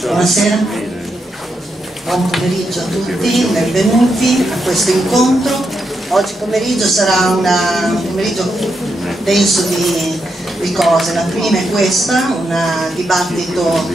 Buonasera, buon pomeriggio a tutti, benvenuti a questo incontro. Oggi pomeriggio sarà una, un pomeriggio denso di, di, cose. La prima è questa, un dibattito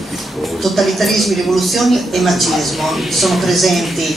totalitarismi, rivoluzioni e macismo. Sono presenti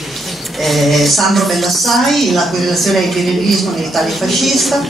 eh, Sandro Bellassai, la cui relazione al generalismo nell'Italia fascista,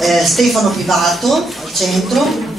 eh, Stefano Pivato al centro,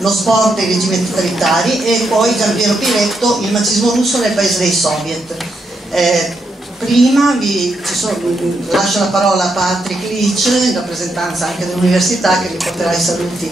lo sport e i regimi totalitari e poi Giampiero Piretto, il macismo russo nel paese dei soviet. Eh, prima vi, sono, lascio la parola a Patrick Leach, in rappresentanza anche dell'università, che vi porterà i saluti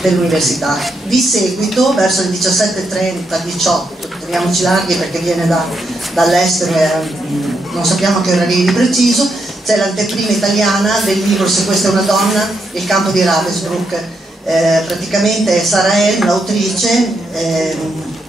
dell'università. Di seguito, verso le 17.30-18, teniamoci larghi perché viene da, dall'estero e non sappiamo che orario di preciso, c'è l'anteprima italiana del libro Se questa è una donna, il campo di Ravensbrück eh, praticamente Sara El, l'autrice, eh,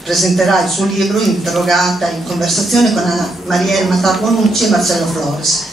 presenterà il suo libro interrogata in conversazione con Marielle Matar Bonucci e Marcello Flores.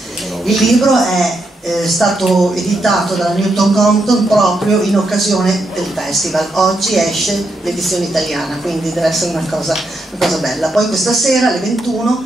Il libro è eh, stato editato dalla Newton Compton proprio in occasione del festival. Oggi esce l'edizione italiana, quindi deve essere una cosa, una cosa bella. Poi questa sera alle 21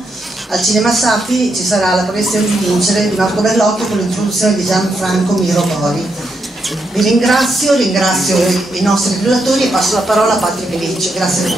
al Cinema Sapi ci sarà la proiezione di vincere di Marco Bellotto con l'introduzione di Gianfranco Miro Mori. Vi ringrazio, ringrazio i nostri relatori e passo la parola a Patrick Felice. Grazie.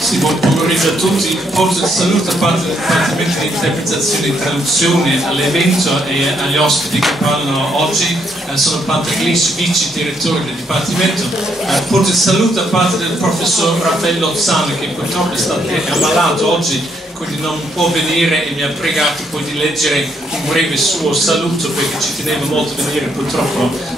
Sì, buon pomeriggio a tutti. Porto il saluto a parte di interpretazione e traduzione all'evento e agli ospiti che parlano oggi. Eh, sono Patrick Lynch, vice direttore del Dipartimento. Eh, porto il saluto a parte del professor Raffaello Ozzano che purtroppo è stato ammalato oggi quindi non può venire e mi ha pregato poi di leggere un breve suo saluto perché ci tenevo molto a venire, purtroppo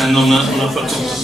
eh, non, non, ha potuto.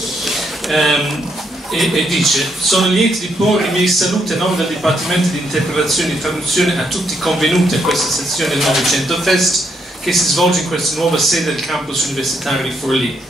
Um, e, e, dice sono lieto di porre i miei saluti a nome del Dipartimento di Interpretazione e Traduzione a tutti convenuti a questa sezione del 900 Fest che si svolge in questa nuova sede del campus universitario di Forlì.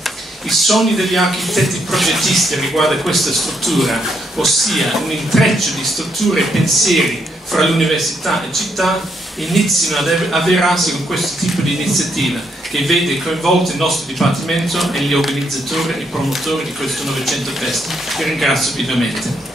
I sogni degli architetti progettisti riguardo a questa struttura, ossia un intreccio di strutture e pensieri fra l'università e città inizino ad avverarsi con questo tipo di iniziativa che vede coinvolto il nostro dipartimento e gli organizzatori e promotori di questo 900 Fest, che ringrazio vivamente.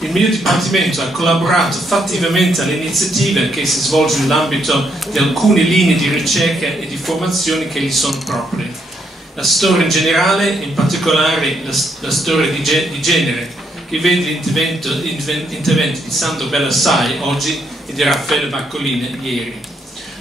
Il mio dipartimento ha collaborato fattivamente all'iniziativa che si svolge nell'ambito di alcune linee di ricerca e di formazione che gli sono proprie. La storia in generale, in particolare la, la storia di, di genere, che vede l'intervento di Sandro Bellassai oggi e di Raffaele Baccoline ieri.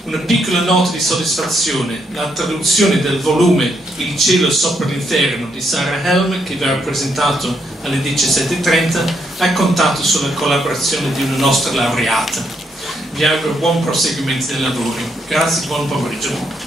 Una piccola nota di soddisfazione, la traduzione del volume Il cielo sopra l'inferno di Sarah Helm che verrà presentato alle 17.30 ha contato sulla collaborazione di una nostra laureata. Vi auguro buon proseguimento dei lavori. Grazie e buon pomeriggio.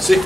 Sì.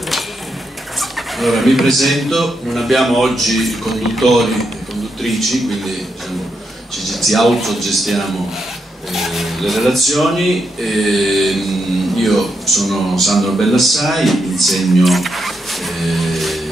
Allora, mi presento, non abbiamo oggi conduttori e conduttrici, quindi diciamo, ci, ci autogestiamo eh, le relazioni. Eh, io sono Sandro Bellassai, insegno eh,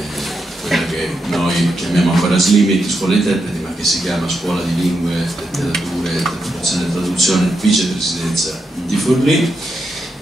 quella che noi chiamiamo ancora SLIMIT, scuola interpreti, ma che si chiama Scuola di Lingue, Letterature, Interpretazione e Traduzione, vicepresidenza di Forlì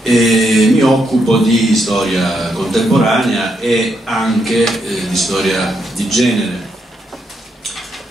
e mi occupo di storia contemporanea e anche eh, di storia di genere.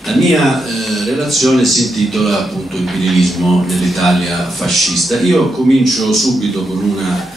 La mia eh, relazione si intitola appunto Il virilismo nell'Italia fascista. Io comincio subito con una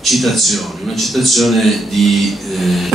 citazione, una citazione di eh,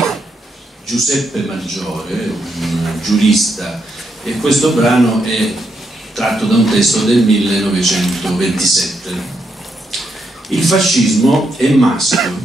Giuseppe Maggiore, un giurista, e questo brano è tratto da un testo del 1927 il fascismo è maschio,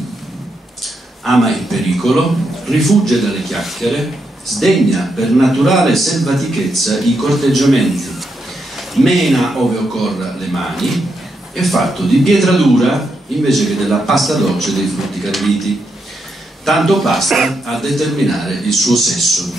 ama il pericolo, rifugge dalle chiacchiere, sdegna per naturale selvatichezza i corteggiamenti, mena ove occorra le mani, è fatto di pietra dura invece che della pasta dolce dei frutti canditi. Tanto basta a determinare il suo sesso.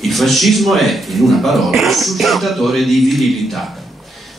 Il fascismo è, in una parola, suscitatore di virilità,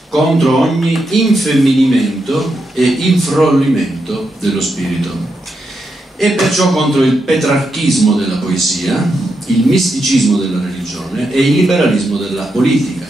contro ogni infemminimento e infrollimento dello spirito e perciò contro il petrarchismo della poesia, il misticismo della religione e il liberalismo della politica,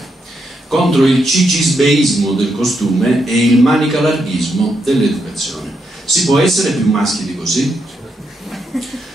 contro il cicisbeismo del costume e il manicalarghismo dell'educazione. Si può essere più maschi di così?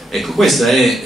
Ecco, questa è eh,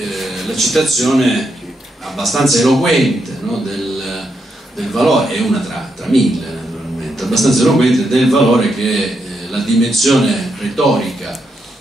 la citazione abbastanza eloquente no, del, del, valore, è una tra, tra, mille naturalmente, abbastanza eloquente del valore che eh, la dimensione retorica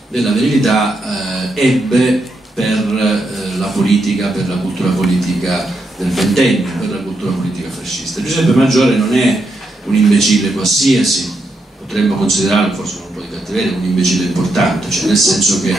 della verità eh, ebbe per eh, la politica, per la cultura politica del ventennio, per la cultura politica fascista. Giuseppe Maggiore non è un imbecille qualsiasi, potremmo considerarlo forse un po' di cattiveria, un imbecille importante, cioè nel senso che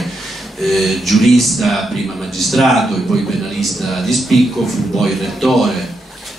eh, giurista, prima magistrato e poi penalista di spicco, fu poi rettore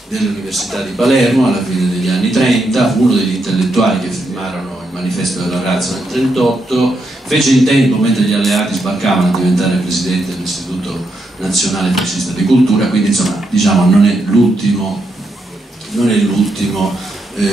dell'Università di Palermo alla fine degli anni 30, fu uno degli intellettuali che firmarono manifesto della razza nel 1938, fece in tempo mentre gli alleati sbarcavano a diventare presidente dell'Istituto Nazionale Fascista di Cultura, quindi insomma diciamo non è l'ultimo eh,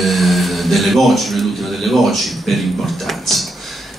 delle voci, non è l'ultima delle voci per importanza.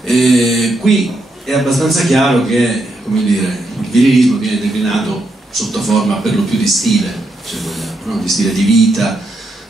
Eh, qui è abbastanza chiaro che dire, il virilismo viene declinato sotto forma per lo più di stile, se no? di stile di vita,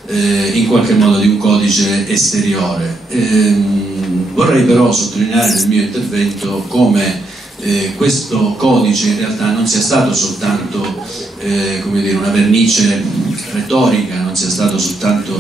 eh, in qualche modo di un codice esteriore. Ehm, vorrei però sottolineare nel mio intervento come eh, questo codice in realtà non sia stato soltanto eh, dire, una vernice retorica, non sia stato soltanto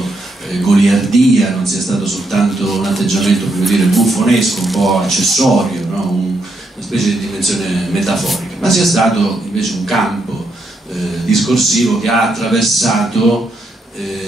eh, goliardia, non sia stato soltanto un atteggiamento dire, buffonesco, un po' accessorio, no? un, una specie di dimensione metaforica, ma sia stato invece un campo eh, discorsivo che ha attraversato eh,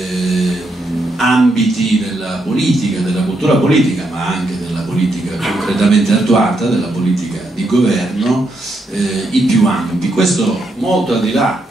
ambiti della politica, della cultura politica, ma anche della politica concretamente attuata, della politica di governo, eh, i più ampi. Questo molto al di là,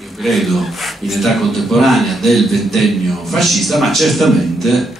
io credo, in età contemporanea del ventennio fascista, ma certamente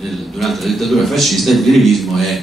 eh, durante la dittatura fascista il virilismo è,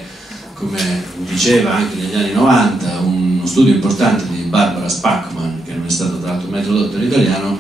come diceva anche negli anni 90, uno studio importante di Barbara Spackman, che non è stato tra l'altro in italiano,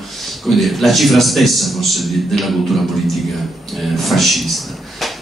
dire, la cifra stessa forse di, della cultura politica eh, fascista.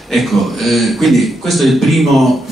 Ecco, eh, quindi questo è il primo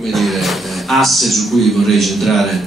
dire, eh, asse su cui vorrei centrare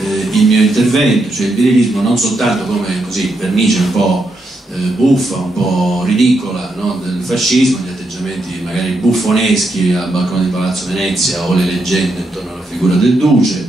eh, il mio intervento, cioè il virilismo non soltanto come così vernice un po' eh, buffa, un po' ridicola no, del fascismo, gli atteggiamenti magari buffoneschi al balcone di Palazzo Venezia o le leggende intorno alla figura del duce,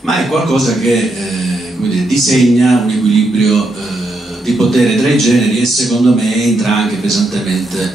ma è qualcosa che eh, dire, disegna un equilibrio eh, di potere tra i generi e secondo me entra anche pesantemente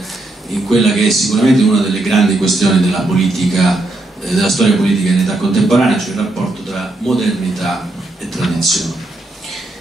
in quella che è sicuramente una delle grandi questioni della politica, eh, della storia politica in età contemporanea, cioè il rapporto tra modernità e tradizione.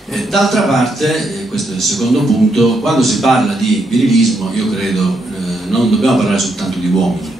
Eh, D'altra parte, eh, questo è il secondo punto, quando si parla di virilismo io credo eh, non dobbiamo parlare soltanto di uomini,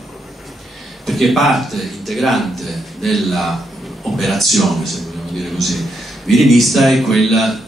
perché parte integrante della operazione, se vogliamo dire così, virilista è quella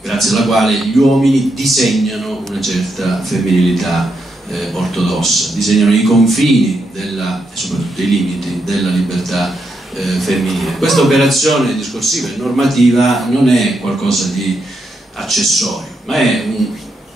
grazie alla quale gli uomini disegnano una certa femminilità eh, ortodossa, disegnano i confini della, e soprattutto i limiti della libertà eh, femminile. Questa operazione discorsiva e normativa non è qualcosa di accessorio, ma è un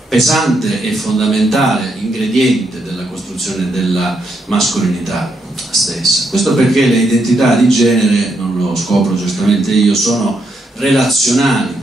pesante e fondamentale ingrediente della costruzione della mascolinità stessa. Questo perché le identità di genere, non lo scopro giustamente io, sono relazionali,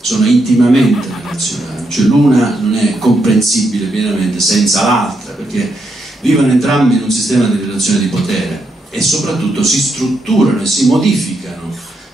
sono intimamente relazionali, cioè l'una non è comprensibile pienamente senza l'altra, perché vivono entrambi in un sistema di relazione di potere e soprattutto si strutturano e si modificano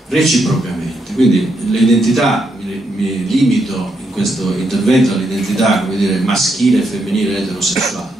reciprocamente. Quindi le identità, mi, mi limito in questo intervento all'identità maschile femminile eterosessuale,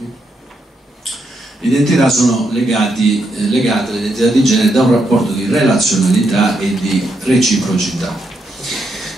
identità sono legati, eh, legate all'identità di genere da un rapporto di relazionalità e di reciprocità.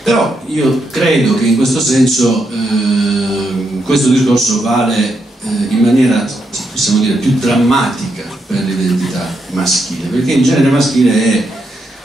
Però io credo che in questo senso eh, questo discorso vale eh, in maniera, possiamo dire, più drammatica per l'identità maschile, perché il genere maschile è,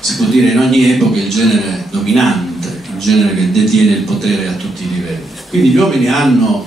si può dire in ogni epoca, il genere dominante, il genere che detiene il potere a tutti i livelli. Quindi gli uomini hanno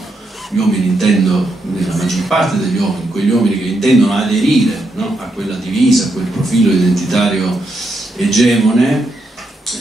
gli uomini intendo, la maggior parte degli uomini, quegli uomini che intendono aderire no, a quella divisa, a quel profilo identitario egemone,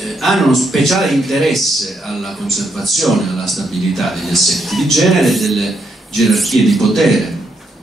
eh, hanno uno speciale interesse alla conservazione, alla stabilità degli assetti di genere e delle gerarchie di potere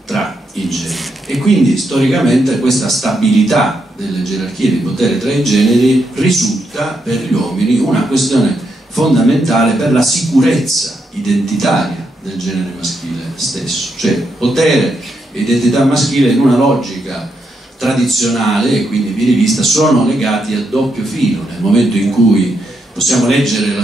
tra i generi. E quindi storicamente questa stabilità delle gerarchie di potere tra i generi risulta per gli uomini una questione fondamentale per la sicurezza identitaria del genere maschile stesso, cioè potere e identità maschile in una logica tradizionale e quindi di vista sono legati a doppio filo. Nel momento in cui possiamo leggere la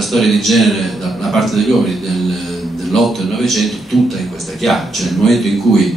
storia di genere da, da parte degli uomini del, dell'8 e del 900 tutta in questa chiave, cioè nel momento in cui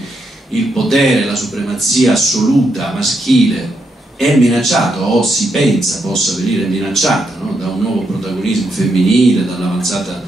il potere, la supremazia assoluta maschile è minacciato o si pensa possa venire minacciata no? da un nuovo protagonismo femminile, dall'avanzata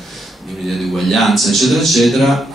di un'idea di uguaglianza, eccetera, eccetera,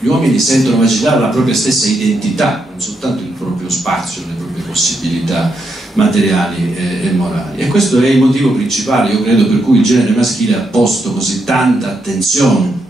gli uomini sentono vacillare la propria stessa identità, non soltanto il proprio spazio, le proprie possibilità materiali e, e, morali. E questo è il motivo principale, io credo, per cui il genere maschile ha posto così tanta attenzione,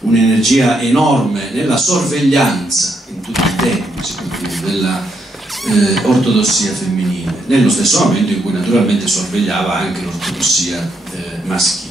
un'energia enorme nella sorveglianza in tutti i tempi della eh, ortodossia femminile, nello stesso momento in cui naturalmente sorvegliava anche l'ortodossia eh, maschile.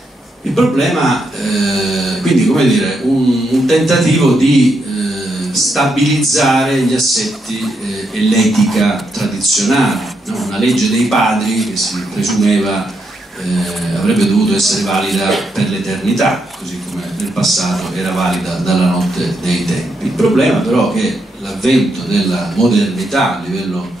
Il problema, eh, quindi come dire, un, un tentativo di eh, stabilizzare gli assetti eh, e l'etica tradizionale, no? una legge dei padri che si presumeva eh, avrebbe dovuto essere valida per l'eternità, così come nel passato era valida dalla notte dei tempi. Il problema però è che l'avvento della modernità a livello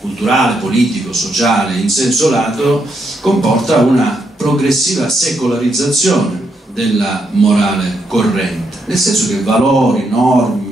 culturale, politico, sociale, in senso lato, comporta una progressiva secolarizzazione della morale corrente, nel senso che valori, norme,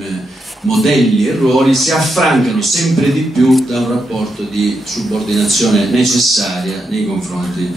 modelli e ruoli si affrancano sempre di più da un rapporto di subordinazione necessaria nei confronti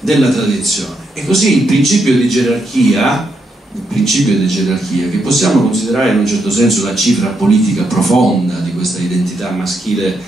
della tradizione. E così il principio di gerarchia, il principio di gerarchia, che possiamo considerare in un certo senso la cifra politica profonda di questa identità maschile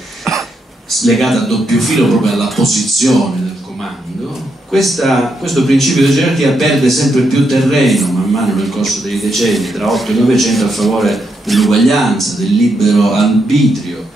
legata a doppio filo proprio alla posizione del comando, questa, questo principio di gerarchia perde sempre più terreno man mano nel corso dei decenni, tra 8 e 900 a favore dell'uguaglianza, del libero arbitrio,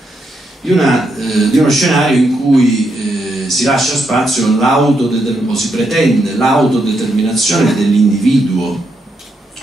di, una, eh, di uno scenario in cui eh, si lascia spazio o si pretende l'autodeterminazione dell'individuo,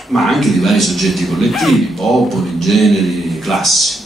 ma anche di vari soggetti collettivi, popoli, generi, classi.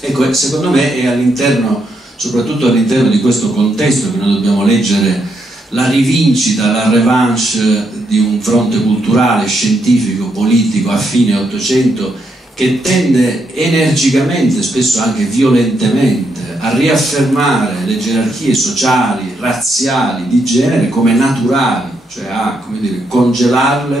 Ecco, secondo me è all'interno, soprattutto all'interno di questo contesto che noi dobbiamo leggere la rivincita, la revanche di un fronte culturale, scientifico, politico a fine Ottocento che tende energicamente, spesso anche violentemente, a riaffermare le gerarchie sociali, razziali, di genere come naturali, cioè a dire, congelarle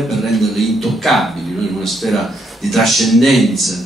per renderle intoccabili in una sfera di trascendenza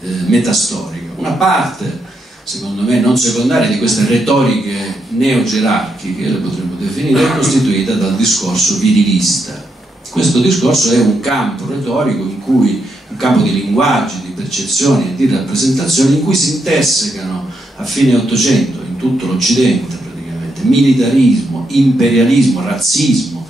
eh, metastorica. Una parte secondo me non secondaria di queste retoriche neogerarchiche, le potremmo definire, è costituita dal discorso virilista. Questo discorso è un campo retorico in cui, un campo di linguaggi, di percezioni e di rappresentazioni in cui si intersecano a fine Ottocento, in tutto l'Occidente praticamente, militarismo, imperialismo, razzismo,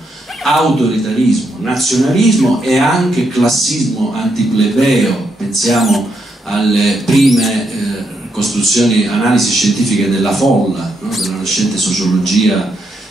autoritarismo, nazionalismo e anche classismo antiplebeo, pensiamo alle prime eh, costruzioni, analisi scientifiche della folla, no? della nascente sociologia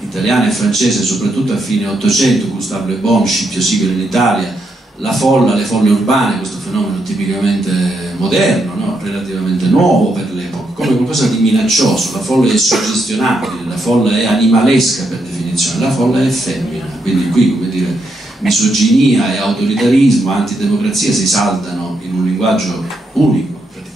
italiana e francese, soprattutto a fine Ottocento, Gustave Le Bon, Scipio Sigel in Italia, la folla, le folle urbane, questo fenomeno tipicamente moderno, no? relativamente nuovo per l'epoca, come qualcosa di minaccioso, la folla è suggestionabile, la folla è animalesca per definizione, la folla è femmina, quindi qui come dire misoginia e autoritarismo, antidemocrazia si saldano in un linguaggio unico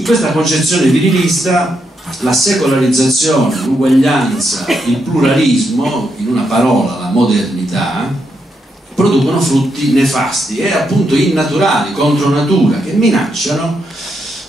in questa concezione virilista la secolarizzazione, l'uguaglianza, il pluralismo, in una parola la modernità, producono frutti nefasti e appunto innaturali, contro natura, che minacciano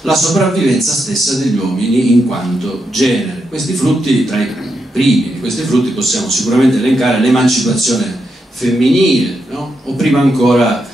la sopravvivenza stessa degli uomini in quanto genere. Questi frutti, tra i primi di questi frutti possiamo sicuramente elencare l'emancipazione femminile, no? o prima ancora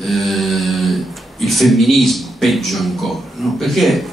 eh, il femminismo, peggio ancora, no? perché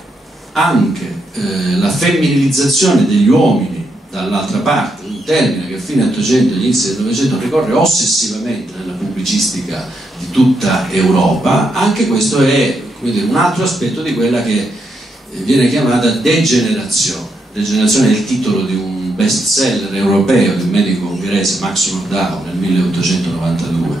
anche eh, la femminilizzazione degli uomini dall'altra parte, un termine che a fine 800 e all'inizio del 900 ricorre ossessivamente nella pubblicistica di tutta Europa, anche questo è dire, un altro aspetto di quella che eh, viene chiamata degenerazione. Degenerazione è il titolo di un best seller europeo un medico ungherese Max Nordau nel 1892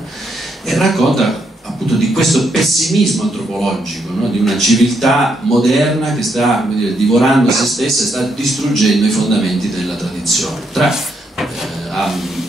e racconta appunto di questo pessimismo antropologico, no? di una civiltà moderna che sta dire, divorando se stessa e sta distruggendo i fondamenti della tradizione. Tra, eh,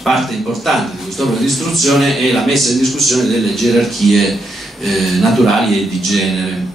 parte importante di quest'opera di istruzione è la messa in discussione delle gerarchie eh, naturali e di genere.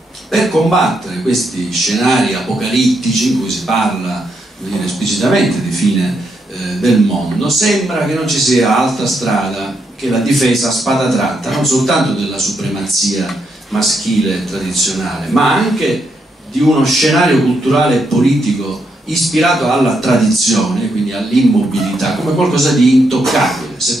Per combattere questi scenari apocalittici in cui si parla dire, esplicitamente di fine eh, del mondo, sembra che non ci sia altra strada che la difesa a spada tratta, non soltanto della supremazia maschile tradizionale, ma anche di uno scenario culturale e politico ispirato alla tradizione, quindi all'immobilità, come qualcosa di intoccabile. Se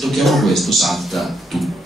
tocchiamo questo salta tutto.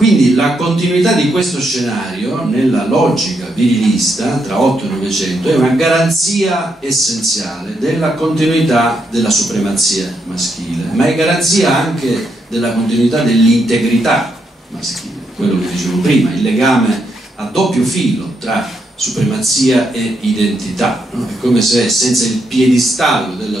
Quindi la continuità di questo scenario nella logica virilista tra 8 e 900 è una garanzia essenziale della continuità della supremazia maschile, ma è garanzia anche della continuità dell'integrità maschile, quello che dicevo prima, il legame a doppio filo tra supremazia e identità. No? È come se senza il piedistallo della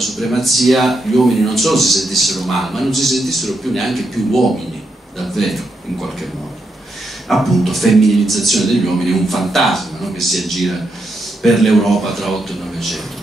supremazia gli uomini non solo si sentissero male, ma non si sentissero più neanche più uomini, davvero, in qualche modo. Appunto, femminilizzazione degli uomini è un fantasma no? che si aggira per l'Europa tra 8 e 900.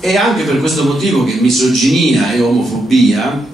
E anche per questo motivo che misoginia e omofobia,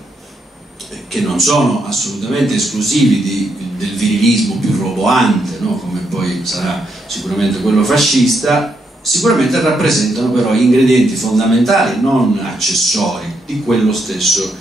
che non sono assolutamente esclusivi di, del virilismo più roboante, no? come poi sarà sicuramente quello fascista, sicuramente rappresentano però ingredienti fondamentali, non accessori, di quello stesso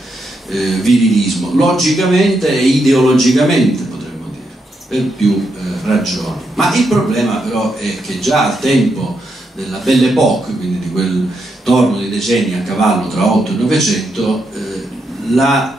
eh, virilismo, logicamente e ideologicamente potremmo dire, per più eh, ragioni. Ma il problema però è che già al tempo della Belle Époque, quindi di quel torno di decenni a cavallo tra 8 e 900, eh,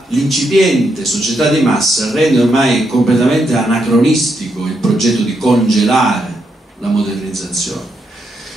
l'incipiente società di massa rende ormai completamente anacronistico il progetto di congelare la modernizzazione,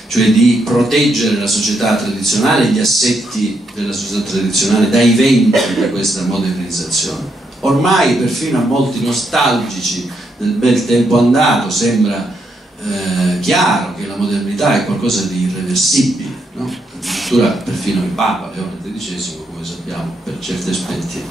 cioè di proteggere la società tradizionale, gli assetti della società tradizionale dai venti di questa modernizzazione. Ormai perfino a molti nostalgici del bel tempo andato sembra eh, chiaro che la modernità è qualcosa di irreversibile, no? addirittura perfino il Papa Leone XIII, come sappiamo, per certi aspetti,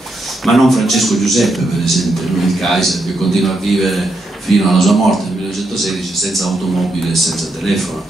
ma non Francesco Giuseppe per esempio, lui il Kaiser che continua a vivere fino alla sua morte nel 1916 senza automobile e senza telefono.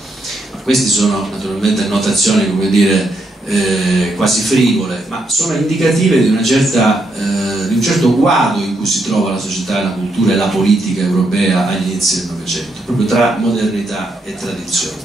Queste sono naturalmente notazioni, come dire, eh, quasi frivole, ma sono indicative di, certa, eh, di, un certo guado in cui si trova la società, la cultura e la politica europea agli inizi del Novecento, proprio tra modernità e tradizione.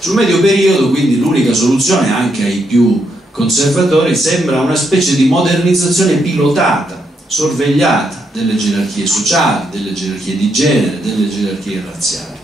Sul medio periodo, quindi, l'unica soluzione anche ai più conservatori sembra una specie di modernizzazione pilotata, sorvegliata, delle gerarchie sociali, delle gerarchie di genere, delle gerarchie razziali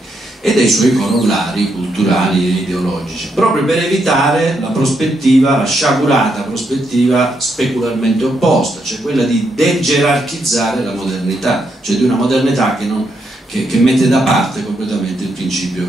e dei suoi corollari culturali e ideologici, proprio per evitare la prospettiva, la sciagurata prospettiva specularmente opposta, cioè quella di degerarchizzare la modernità, cioè di una modernità che, non, che, che mette da parte completamente il principio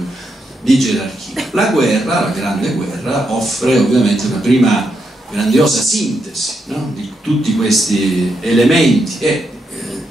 di gerarchia. La guerra, la grande guerra, offre ovviamente una prima grandiosa sintesi no? di tutti questi elementi e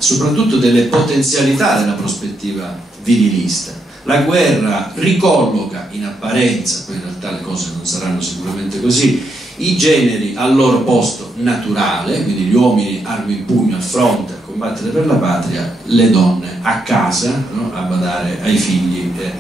soprattutto delle potenzialità della prospettiva virilista. La guerra ricolloca in apparenza, poi in realtà le cose non saranno sicuramente così, i generi al loro posto naturale, quindi gli uomini armi in pugno al fronte a combattere per la patria, le donne a casa no? a badare ai figli e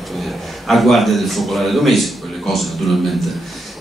a guardia del focolare domestico, quelle cose naturalmente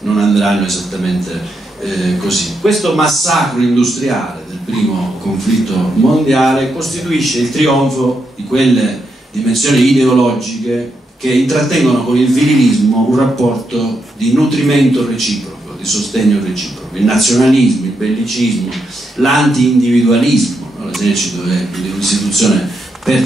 non andranno esattamente eh, così. Questo massacro industriale del primo conflitto mondiale costituisce il trionfo di quelle dimensioni ideologiche che intrattengono con il virilismo un rapporto di nutrimento reciproco, di sostegno reciproco, il nazionalismo, il bellicismo, l'anti-individualismo, no? l'esercito è un'istituzione per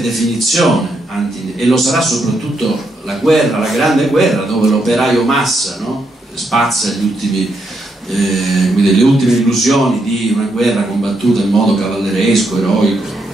definizione anti, e lo sarà soprattutto la guerra, la grande guerra dove l'operaio massa no? spazza ultimi eh, le ultime illusioni di una guerra combattuta in modo cavalleresco, eroico.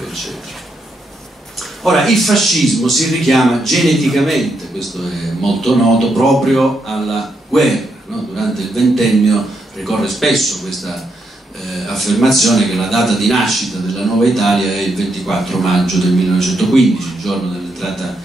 Ora, il fascismo si richiama geneticamente, questo è molto noto, proprio alla guerra. No? Durante il ventennio ricorre spesso questa eh, affermazione che la data di nascita della nuova Italia è il 24 maggio del 1915, il giorno dell'entrata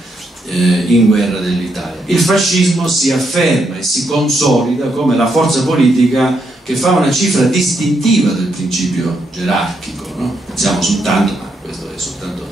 eh, in guerra dell'Italia. Il fascismo si afferma e si consolida come la forza politica che fa una cifra distintiva del principio gerarchico. No? Pensiamo soltanto, ma questo è soltanto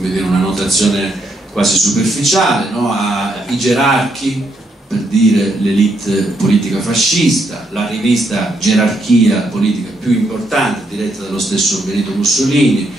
dire, una notazione quasi superficiale, no? ai gerarchi per dire l'elite politica fascista, la rivista gerarchia politica più importante diretta dallo stesso Benito Mussolini,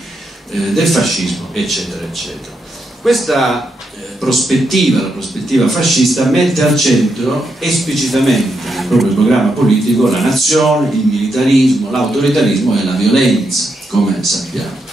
eh, del fascismo, eccetera, eccetera. Questa eh, prospettiva, la prospettiva fascista, mette al centro esplicitamente nel proprio programma politico la nazione, il militarismo, l'autoritarismo e la violenza, come sappiamo.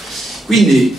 Quindi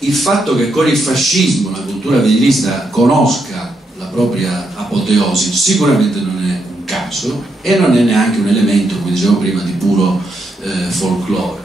il fatto che con il fascismo la cultura virilista conosca la propria apoteosi sicuramente non è un caso e non è neanche un elemento, come dicevo prima, di puro eh, folklore.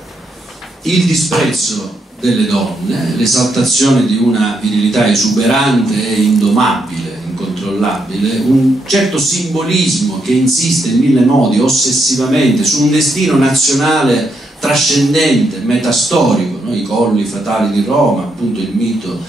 Il disprezzo delle donne, l'esaltazione di una virilità esuberante e indomabile, incontrollabile, un certo simbolismo che insiste in mille modi ossessivamente su un destino nazionale trascendente, metastorico, no? i colli fatali di Roma, appunto il mito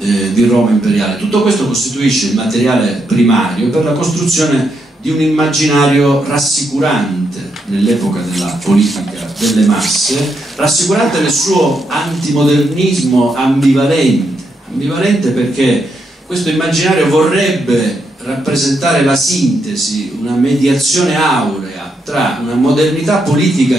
eh, di Roma imperiale. Tutto questo costituisce il materiale primario per la costruzione di un immaginario rassicurante nell'epoca della politica delle masse, rassicurante nel suo antimodernismo ambivalente, ambivalente perché questo immaginario vorrebbe rappresentare la sintesi, una mediazione aurea tra una modernità politica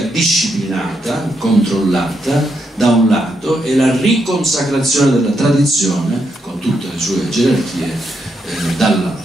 disciplinata, controllata da un lato e la riconsacrazione della tradizione con tutte le sue gerarchie eh, dall'altro.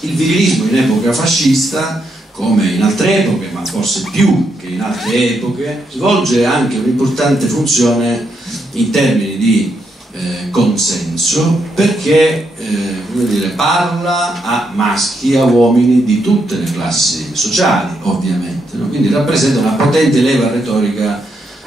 Il virilismo in epoca fascista, come in altre epoche, ma forse più che in altre epoche, svolge anche un'importante funzione in termini di eh, consenso perché eh, dire, parla a maschi e a uomini di tutte le classi sociali ovviamente no? quindi rappresenta una potente leva retorica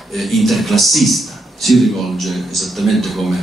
eh, interclassista si rivolge esattamente come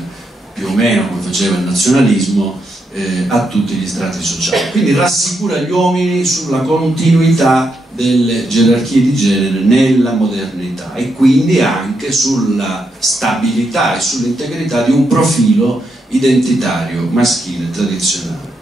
più o meno come faceva il nazionalismo eh, a tutti gli strati sociali. Quindi rassicura gli uomini sulla continuità delle gerarchie di genere nella modernità e quindi anche sulla stabilità e sull'integrità di un profilo identitario maschile tradizionale.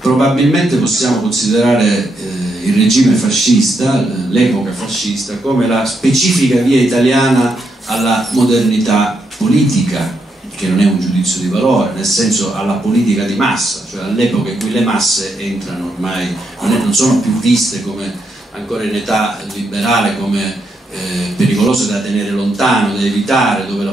Probabilmente possiamo considerare eh, il regime fascista, l'epoca fascista, come la specifica via italiana alla modernità politica che non è un giudizio di valore, nel senso alla politica di massa, cioè all'epoca in cui le masse entrano ormai, non, è, non sono più viste come ancora in età liberale come eh, pericolose da tenere lontano, da evitare, dove la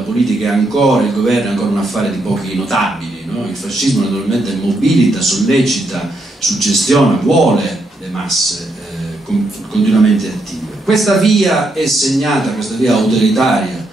politica è ancora, il governo è ancora un affare di pochi notabili. No? Il fascismo naturalmente mobilita, sollecita, suggestiona, vuole le masse eh, continuamente attive. Questa via è segnata, questa via autoritaria,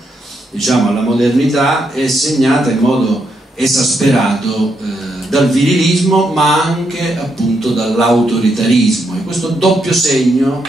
diciamo, alla modernità è segnata in modo esasperato eh, dal virilismo ma anche appunto dall'autoritarismo e questo doppio segno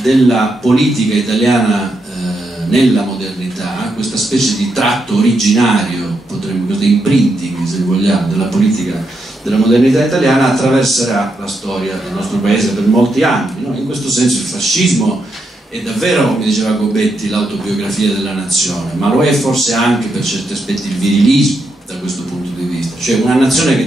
della politica italiana eh, nella modernità, questa specie di tratto originario, potremmo dire imprinting se vogliamo, della politica della modernità italiana attraverserà la storia del nostro paese per molti anni. No? In questo senso il fascismo è davvero, come diceva Gobetti, l'autobiografia della nazione, ma lo è forse anche per certi aspetti il virilismo da questo punto di vista, cioè una nazione che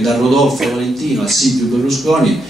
da Rodolfo Valentino a Silvio Berlusconi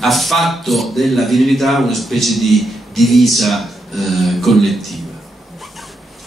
ha fatto della virilità una specie di divisa eh, collettiva.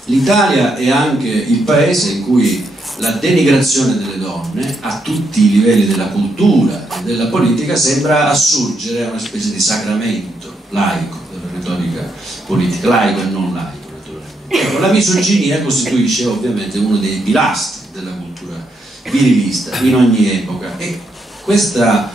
L'Italia è anche il paese in cui la denigrazione delle donne a tutti i livelli della cultura e della politica sembra assurgere a una specie di sacramento laico retorica politica, laico e non laico naturalmente. Ecco, la misoginia costituisce ovviamente uno dei pilastri della cultura virilista in ogni epoca e questa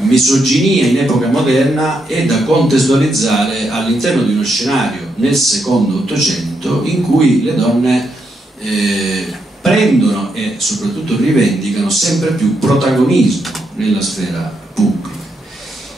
misoginia in epoca moderna è da contestualizzare all'interno di uno scenario nel secondo Ottocento in cui le donne eh, prendono e soprattutto rivendicano sempre più protagonismo nella sfera pubblica.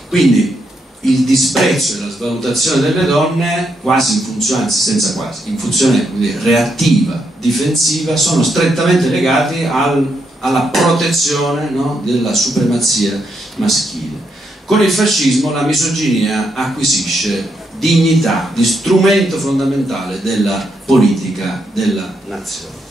Quindi il disprezzo e la svalutazione delle donne, quasi in funzione, anzi senza quasi, in funzione dire, reattiva, difensiva, sono strettamente legati al, alla protezione no, della supremazia maschile. Con il fascismo la misoginia acquisisce dignità di strumento fondamentale della politica della nazione.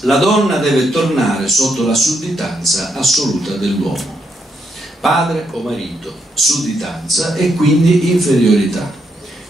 La donna deve tornare sotto la sudditanza assoluta dell'uomo padre o marito, sudditanza e quindi inferiorità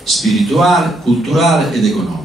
spirituale, culturale ed economica.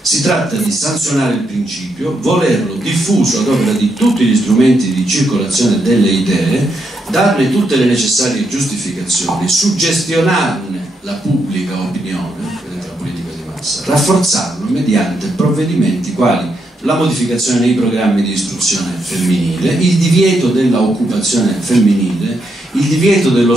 Si tratta di sanzionare il principio, volerlo diffuso ad opera di tutti gli strumenti di circolazione delle idee, darne tutte le necessarie giustificazioni, suggestionarne la pubblica opinione, la politica di massa, rafforzarlo mediante provvedimenti quali la modificazione dei programmi di istruzione femminile, il divieto della occupazione femminile, il divieto dello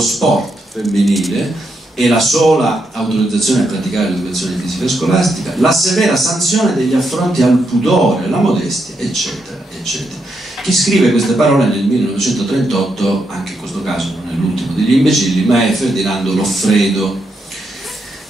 sport femminile e la sola autorizzazione a praticare l'educazione fisica scolastica, la severa sanzione degli affronti al pudore, la modestia, eccetera, eccetera. Chi scrive queste parole nel 1938, anche in questo caso non è l'ultimo degli imbecilli, ma è Ferdinando Loffredo,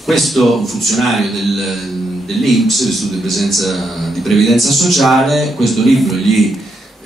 questo funzionario del, dell'Inps, l'Istituto di, di Previdenza Sociale, questo libro gli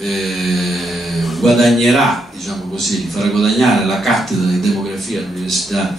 eh, guadagnerà, diciamo così, gli farà guadagnare la cattedra di demografia all'Università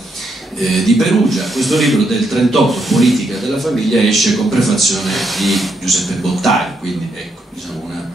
eh, di Perugia. Questo libro del 38, Politica della famiglia, esce con prefazione di Giuseppe Bottari, quindi ecco, diciamo una,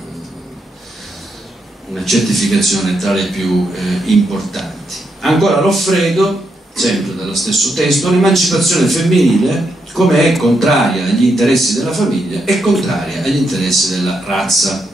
una certificazione tra le più eh, importanti. Ancora Loffredo sempre dallo stesso testo, l'emancipazione femminile, come è contraria agli interessi della famiglia, è contraria agli interessi della razza.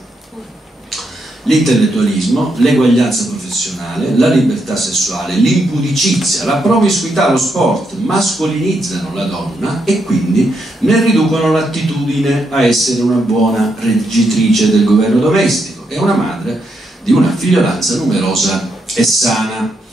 L'intellettualismo, l'eguaglianza professionale, la libertà sessuale, l'impudicizia, la promiscuità, lo sport mascolinizzano la donna e quindi ne riducono l'attitudine a essere una buona reggitrice del governo domestico e una madre di una figliolanza numerosa e sana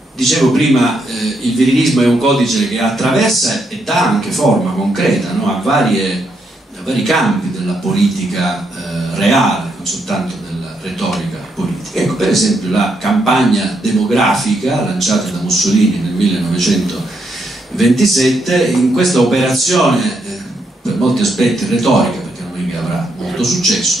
dicevo prima, eh, il virilismo è un codice che attraversa e dà anche forma concreta no? a, varie, a, vari campi della politica eh, reale, non soltanto della retorica politica. Ecco, per esempio, la campagna demografica lanciata da Mussolini nel 1927, in questa operazione, eh, per molti aspetti retorica, perché non è che avrà molto successo,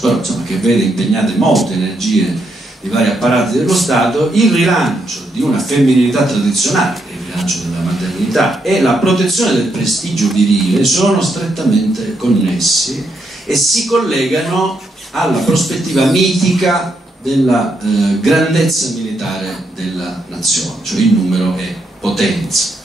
però insomma, che vede impegnate molte energie i vari apparati dello Stato, il rilancio di una femminilità tradizionale, il rilancio della maternità e la protezione del prestigio virile sono strettamente connessi e si collegano alla prospettiva mitica della eh, grandezza militare della nazione, cioè il numero è potenza.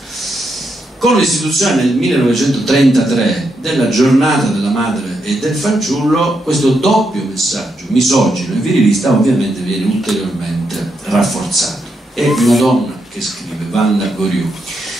Con l'istituzione nel 1933 della giornata della madre e del fanciullo, questo doppio messaggio misogino e virilista ovviamente viene ulteriormente rafforzato. È una donna che scrive, Wanda Goriù.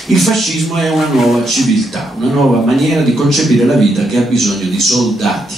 Il fascismo è una nuova civiltà, una nuova maniera di concepire la vita che ha bisogno di soldati.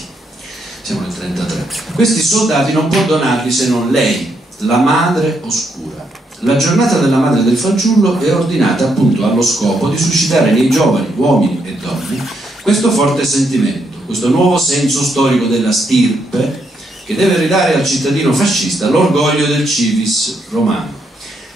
Siamo nel 33. Questi soldati non può donarli se non lei, la madre oscura la giornata della madre del fanciullo è ordinata appunto allo scopo di suscitare nei giovani, uomini e donne, questo forte sentimento, questo nuovo senso storico della stirpe che deve ridare al cittadino fascista l'orgoglio del civis romano.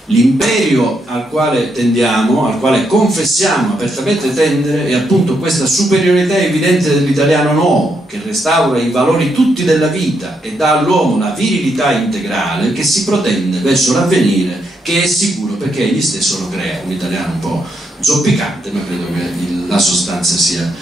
L'imperio al quale tendiamo, al quale confessiamo apertamente tendere, è appunto questa superiorità evidente dell'italiano nuovo, che restaura i valori tutti della vita e dà all'uomo la virilità integrale che si protende verso l'avvenire, che è sicuro perché egli stesso lo crea, un italiano un po' zoppicante, ma credo che la sostanza sia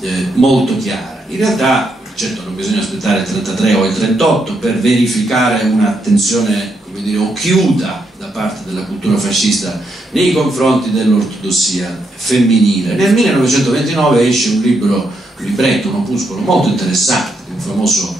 eh, molto chiara. In realtà, certo non bisogna aspettare il 33 o il 38 per verificare un'attenzione, come dire, occhiuta da parte della cultura fascista nei confronti dell'ortodossia femminile. Nel 1929 esce un libro, un libretto, un opuscolo molto interessante di un famoso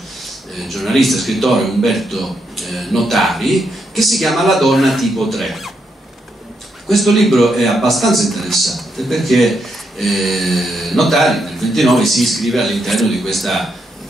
eh, giornalista e scrittore Umberto eh, Notari che si chiama La donna tipo 3. Questo libro è abbastanza interessante perché eh, Notari nel 29 si iscrive all'interno di questo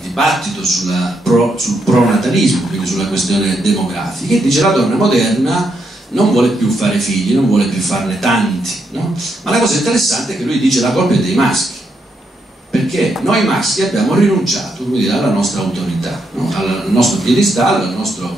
dibattito pro, sul pronatalismo, quindi sulla questione demografica, e dice la donna moderna non vuole più fare figli, non vuole più farne tanti, no? ma la cosa interessante è che lui dice la colpa è dei maschi, perché noi maschi abbiamo rinunciato dire, alla nostra autorità, no? al nostro piedistallo, al nostro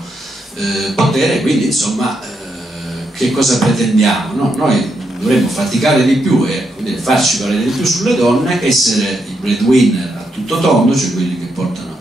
eh, potere, quindi insomma eh, che cosa pretendiamo? No? Noi dovremmo faticare di più e dire, farci valere di più sulle donne, essere i breadwinner a tutto tondo, cioè quelli che portano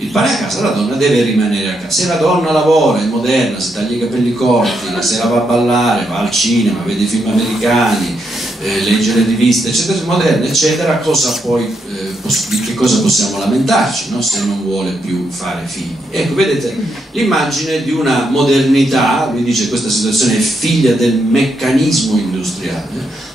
il pane a casa la donna deve rimanere a casa se la donna lavora, è moderna, si taglia i capelli corti la sera va a ballare, va al cinema vede i film americani eh, legge le riviste eccetera, moderne eccetera cosa poi, eh, di che cosa possiamo lamentarci no? se non vuole più fare figli ecco vedete l'immagine di una modernità lui dice questa situazione è figlia del meccanismo industriale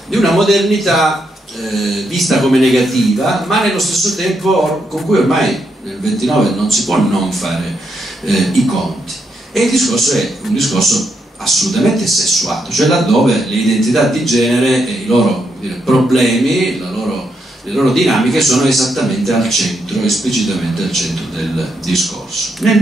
di una modernità eh, vista come negativa, ma nello stesso tempo con cui ormai nel 29 non si può non fare eh, i conti. E il discorso è un discorso assolutamente sessuato, cioè laddove le identità di genere e i loro dire, problemi, loro, le loro dinamiche sono esattamente al centro, esplicitamente al centro del discorso. Nel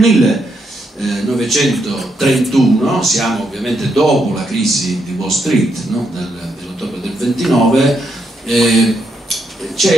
1931, siamo ovviamente dopo la crisi di Wall Street no? del, dell'ottobre del 29, eh,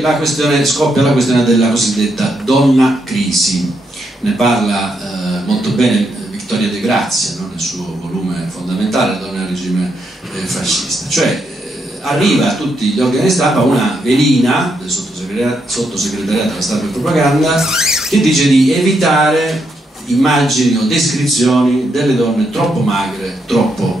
la questione, scoppia la questione della cosiddetta donna crisi. Ne parla eh, molto bene Vittoria De Grazia no? nel suo volume fondamentale, donna al regime eh, fascista. Cioè eh, arriva a tutti gli organi di stampa una velina del sottosegretariato, sottosegretariato della stampa e propaganda che dice di evitare immagini o descrizioni delle donne troppo magre, troppo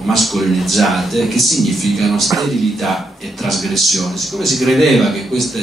mascolinizzate, che significano sterilità e trasgressione. Siccome si credeva che questa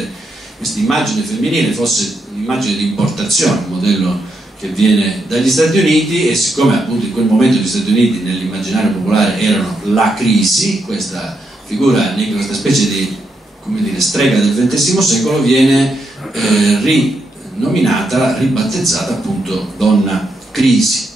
immagine femminile fosse un'immagine di importazione, un modello che viene dagli Stati Uniti e siccome appunto in quel momento gli Stati Uniti nell'immaginario popolare erano la crisi, questa figura, questa specie di dire, strega del XX secolo viene eh, rinominata, ribattezzata appunto donna crisi.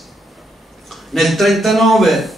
Nel 39,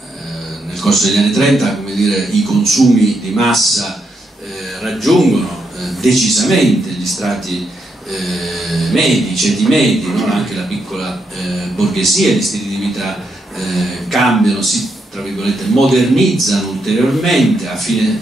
eh, nel corso degli anni 30, come dire, i consumi di massa eh, raggiungono eh, decisamente gli strati eh, medi, ceti medi, non anche la piccola eh, borghesia, gli stili di vita eh, cambiano, si tra virgolette, modernizzano ulteriormente, a fine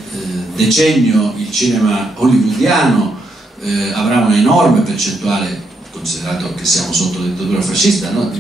decennio il cinema hollywoodiano avrà una enorme percentuale considerato che siamo sotto la dittatura fascista, no?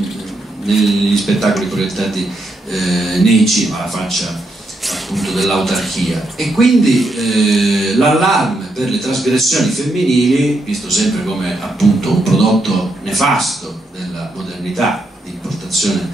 negli spettacoli proiettati eh, nei cinema, la faccia appunto dell'autarchia. E quindi eh, l'allarme per le trasgressioni femminili, visto sempre come appunto un prodotto nefasto della modernità di importazione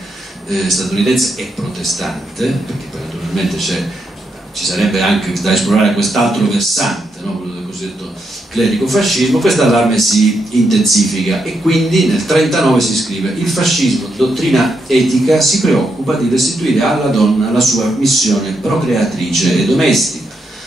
eh, statunitense e protestante, perché poi naturalmente ci sarebbe anche da esplorare quest'altro versante, no? quello del cosiddetto clerico-fascismo, questo allarme si intensifica e quindi nel 1939 si scrive il fascismo, dottrina etica, si preoccupa di restituire alla donna la sua missione procreatrice e domestica.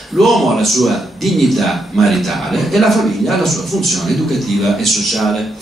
L'uomo ha la sua dignità maritale e la famiglia ha la sua funzione educativa e sociale.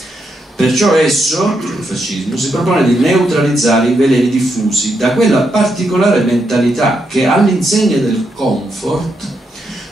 Perciò esso, il fascismo, si propone di neutralizzare i veleni diffusi da quella particolare mentalità che all'insegna del comfort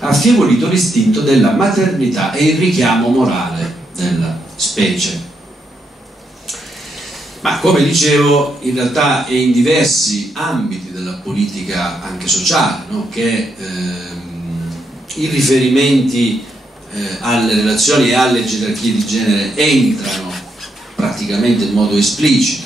affievolito l'istinto della maternità e il richiamo morale della specie. Ma come dicevo, in realtà è in diversi ambiti della politica anche sociale no? che ehm, i riferimenti eh, alle relazioni e alle gerarchie di genere entrano praticamente in modo esplicito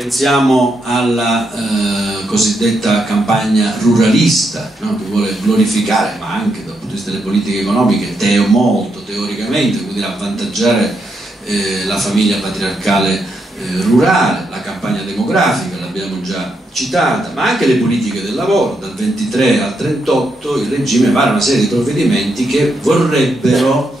pensiamo alla eh, cosiddetta campagna ruralista no? che vuole glorificare, ma anche dal punto di vista delle politiche economiche, teo molto teoricamente, vuol dire avvantaggiare eh, la famiglia patriarcale eh, rurale, la campagna demografica, l'abbiamo già citata, ma anche le politiche del lavoro, dal 23 al 38 il regime vara una serie di provvedimenti che vorrebbero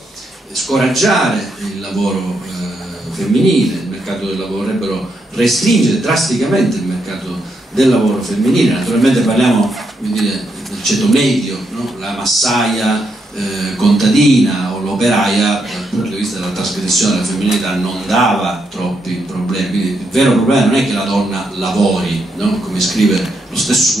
scoraggiare il lavoro eh, femminile, il mercato del lavoro, vorrebbero restringere drasticamente il mercato del lavoro femminile, naturalmente parliamo dire, del ceto medio, no? la massaia eh, contadina o l'operaia dal punto di vista della trasgressione della femminilità non dava troppi problemi, quindi il vero problema non è che la donna lavori, no? come scrive lo stesso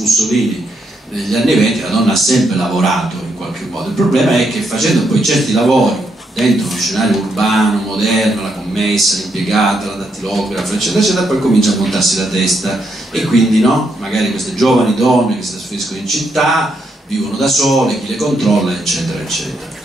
Mussolini negli anni 20, la donna ha sempre lavorato in qualche modo, il problema è che facendo poi certi lavori dentro uno scenario urbano, moderno, la commessa, l'impiegata, la dattilografa, eccetera, eccetera, poi comincia a montarsi la testa e quindi no, magari queste giovani donne che si trasferiscono in città, vivono da sole, chi le controlla, eccetera, eccetera.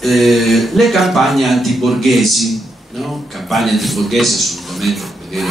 Eh, le campagne antiborghesi, no? campagne antiborghesi assolutamente, dire,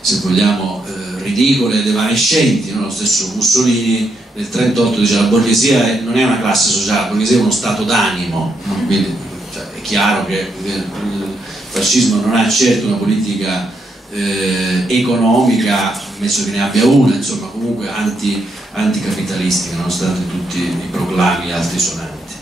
se vogliamo, eh, ridicole ed evanescenti, no? lo stesso Mussolini nel 1938 dice la borghesia non è una classe sociale, la borghesia è uno stato d'animo, no? quindi è chiaro che il fascismo non ha certo una politica eh, economica, ammesso che ne abbia una, insomma comunque anti, anticapitalistica, nonostante tutti i proclami altri sonanti.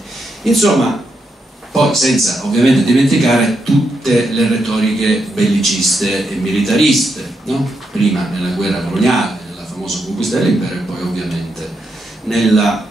Insomma, poi senza ovviamente dimenticare tutte le retoriche belliciste e militariste, no? prima nella guerra coloniale, nella famosa conquista dell'impero e poi ovviamente nella,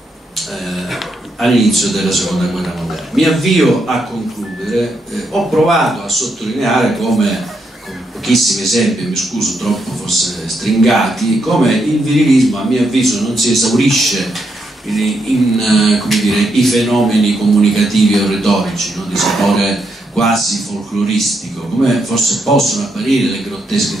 eh, all'inizio della seconda guerra mondiale. Mi avvio a concludere, eh, ho provato a sottolineare come, con pochissimi esempi, mi scuso troppo forse stringati, come il virilismo a mio avviso non si esaurisce in, eh, dire, i fenomeni comunicativi o retorici no? di sapore quasi folcloristico, come forse possono apparire le grottesche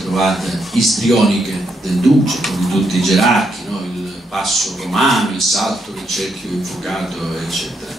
trovate istrioniche del Duce, con tutti i gerarchi, passo romano, il salto del cerchio infuocato, eccetera.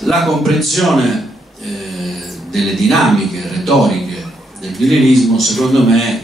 La comprensione eh, delle dinamiche retoriche del virilismo, secondo me,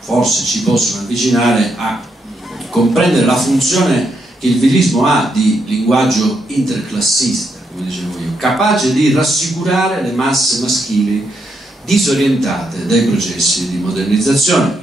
forse ci possono avvicinare a comprendere la funzione che il virilismo ha di linguaggio interclassista come dicevo io, capace di rassicurare le masse maschili disorientate dai processi di modernizzazione,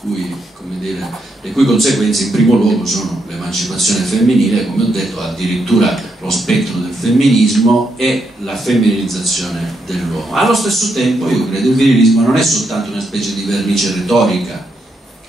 cui, dire, le cui conseguenze in primo luogo sono l'emancipazione femminile, come ho detto, addirittura lo spettro del femminismo e la femminilizzazione dell'uomo. Allo stesso tempo io credo che il virilismo non è soltanto una specie di vernice retorica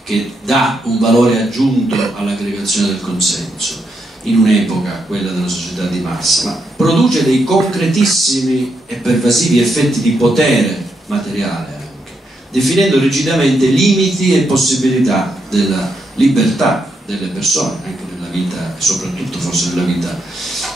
che dà un valore aggiunto all'aggregazione del consenso, in un'epoca, quella della società di massa, ma produce dei concretissimi e pervasivi effetti di potere materiale anche, definendo rigidamente limiti e possibilità della libertà delle persone, anche nella vita soprattutto forse nella vita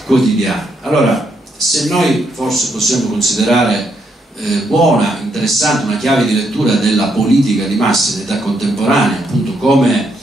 quotidiana. Allora, se noi forse possiamo considerare eh, buona, interessante, una chiave di lettura della politica di massa in età contemporanea, appunto come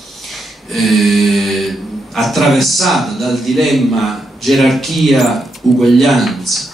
eh, attraversata dal dilemma gerarchia-uguaglianza,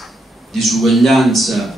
disuguaglianza,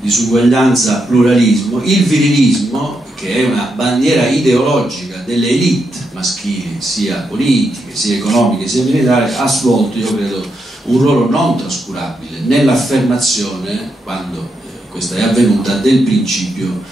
disuguaglianza, pluralismo, il virilismo, che è una bandiera ideologica delle elite maschili, sia politiche, sia economiche, sia militari, ha svolto, io credo, un ruolo non trascurabile nell'affermazione, quando eh, questa è avvenuta, del principio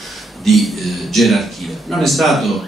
di eh, gerarchia. Non è stato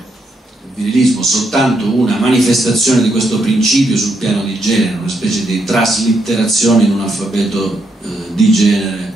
virilismo soltanto una manifestazione di questo principio sul piano di genere, una specie di traslitterazione in un alfabeto eh, di genere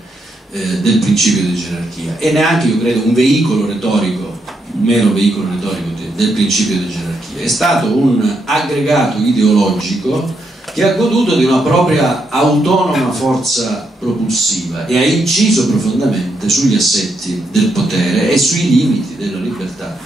eh, del principio di gerarchia e neanche io credo un veicolo retorico, un mero veicolo retorico del principio di gerarchia, è stato un aggregato ideologico che ha goduto di una propria autonoma forza propulsiva e ha inciso profondamente sugli assetti del potere e sui limiti della libertà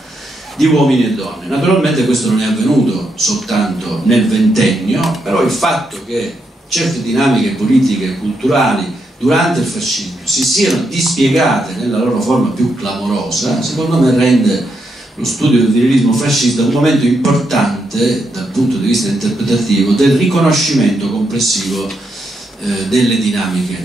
di uomini e donne. Naturalmente questo non è avvenuto soltanto nel ventennio, però il fatto che certe dinamiche politiche e culturali durante il fascismo si siano dispiegate nella loro forma più clamorosa, secondo me rende lo studio del virilismo fascista un momento importante dal punto di vista interpretativo del riconoscimento complessivo eh, delle dinamiche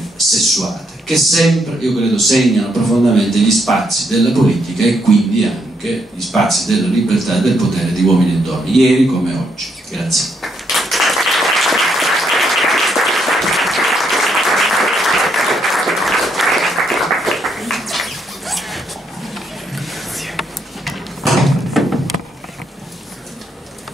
sessuate, che sempre, io credo, segnano profondamente gli spazi della politica e quindi anche gli spazi della libertà e del potere di uomini e donne, ieri come oggi. Grazie.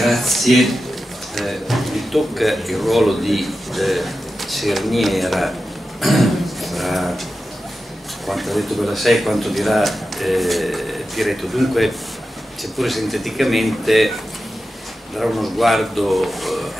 Grazie. Eh, mi tocca il ruolo di eh, cerniera tra quanto ha detto quella 6 e quanto dirà eh, Piretto. Dunque, seppure sinteticamente, darà uno sguardo eh,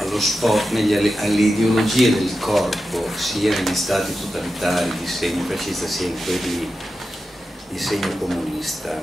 allo sport, meglio alle, alle, ideologie del corpo, sia negli stati totalitari di segno fascista, sia in quelli di segno comunista.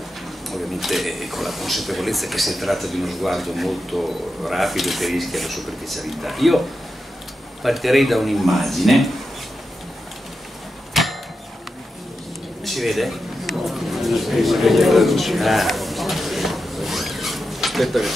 Ovviamente eh, con la consapevolezza che si tratta di uno sguardo molto rapido che rischia la superficialità. Io partirei da un'immagine si vede? Ah. Aspetta che...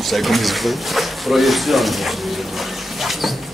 Sai come si fa? Proiezione.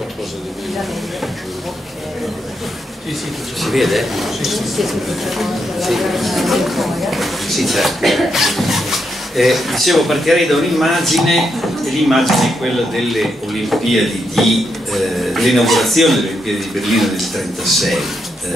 Qualcosa di Si vede? Sì, sì. Sì, certo. Eh, dicevo, partirei da un'immagine, l'immagine è quella delle Olimpiadi di, eh, dell'inaugurazione delle Olimpiadi di Berlino del 36, eh,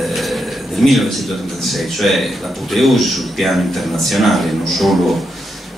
del 1936, cioè l'apoteosi sul piano internazionale, non solo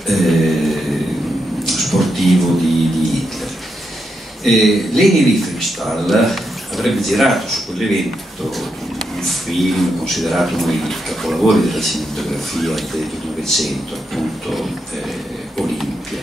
eh, sportivo di, di Hitler. Eh, Leni Riefenstahl avrebbe girato su quell'evento un film considerato uno dei capolavori della cinematografia del Novecento, appunto eh, Olimpia.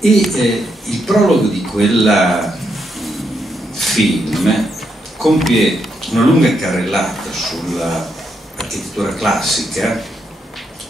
E eh, il prologo di quella mh, film compie una lunga carrellata sull'architettura classica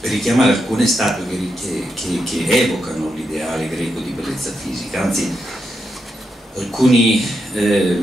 per richiamare alcune statue che, che, che evocano l'ideale greco di bellezza fisica, anzi alcuni eh,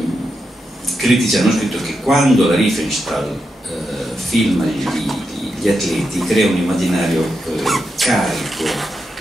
critici hanno scritto che quando la Riefenstahl eh, filma gli, gli, gli, atleti crea un immaginario eh, carico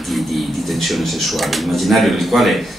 di, di, di, tensione sessuale, un immaginario nel quale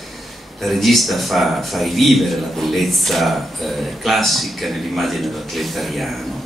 la regista fa, fa rivivere la bellezza eh, classica nell'immagine dell'atleta ariano,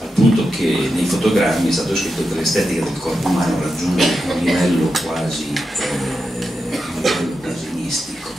al punto che nei fotogrammi è stato scritto che l'estetica del corpo umano raggiunge un livello quasi, eh, un livello quasi mistico.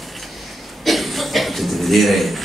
Potete vedere eh,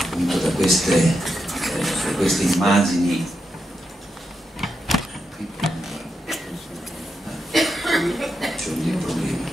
appunto da queste, eh, da queste immagini. C'è un problema.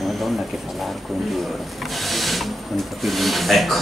Una donna che fa l'arco in due capelli ecco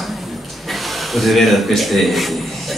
potete vedere queste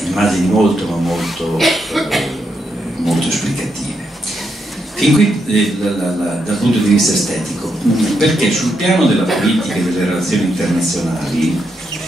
immagini molto ma molto eh, molto esplicative Fin qui eh, la, la, la, dal punto di vista estetico, perché sul piano della politica e delle relazioni internazionali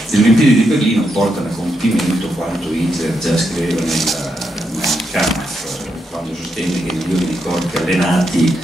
le Olimpiadi di Berlino portano a compimento quanto Hitler già scriveva nella Kampf, quando sostenne che milioni di corpi allenati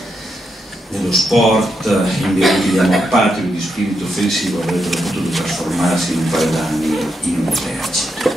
nello sport, imbevuti di amor patrio e di spirito offensivo avrebbero potuto trasformarsi in un paio d'anni in un esercito.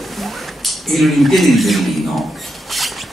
E le Olimpiadi di Berlino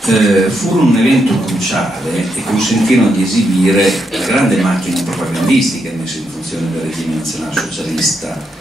eh, furono un evento cruciale e consentirono di esibire la grande macchina propagandistica messa in funzione del regime nazionalsocialista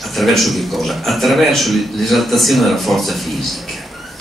attraverso che cosa? Attraverso l'esaltazione della forza fisica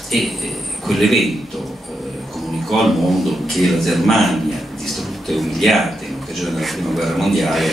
e eh, quell'evento eh, comunicò al mondo che la Germania, distrutta e umiliata in occasione della prima guerra mondiale,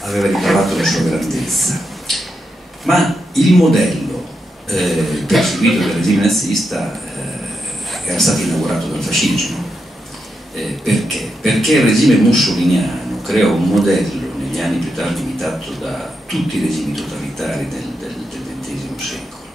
aveva ritrovato la sua grandezza. Ma il modello eh, perseguito dal regime nazista era stato inaugurato dal fascismo. Eh, perché? Perché il regime mussoliniano creò un modello negli anni più tardi imitato da tutti i regimi totalitari del, del, del XX secolo.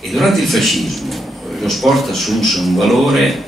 E durante il fascismo eh, lo sport assunse un valore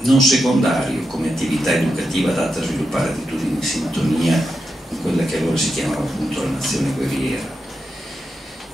non secondario come attività educativa adatta a sviluppare attitudini in sintonia con quella che allora si chiamava appunto la nazione guerriera.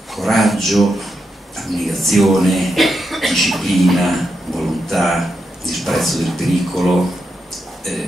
Coraggio, abnegazione, disciplina, volontà, disprezzo del pericolo, eh,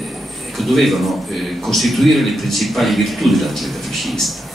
ecco, dovevano eh, costituire le principali virtù dell'atleta fascista.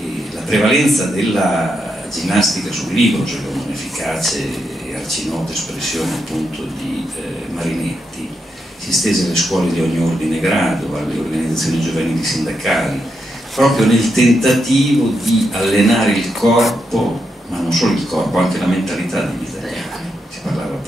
E la prevalenza della ginnastica sul libro, cioè un'efficace e arcinota espressione appunto di eh, Marinetti, si stese alle scuole di ogni ordine e grado, alle organizzazioni giovanili sindacali, proprio nel tentativo di allenare il corpo, ma non solo il corpo, anche la mentalità degli italiani.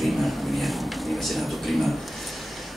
Prima, veniva accennato prima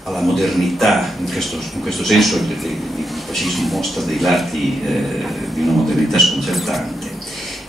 alla modernità, in questo, in questo senso il, il, il, fascismo mostra dei lati eh, di una modernità sconcertante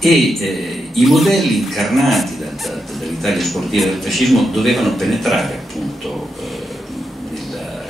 e eh, i modelli incarnati da, da, dall'Italia sportiva del fascismo dovevano penetrare appunto eh, nel,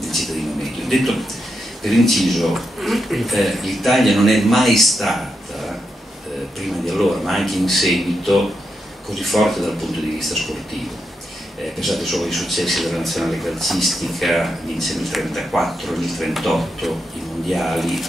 nel, cittadino medio. Detto per inciso, eh, l'Italia non è mai stata, eh, prima di allora, ma anche in seguito, così forte dal punto di vista sportivo. Eh, pensate solo ai successi della nazionale calcistica, vinse nel 34, nel 38 i mondiali,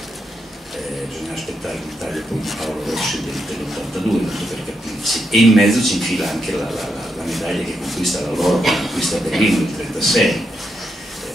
eh, bisogna aspettare l'Italia poi di Paolo Rossi del, dell'82, tanto per capirci, e in mezzo ci infila anche la, la, la medaglia che conquista la loro, che conquista Berlino nel 36, eh,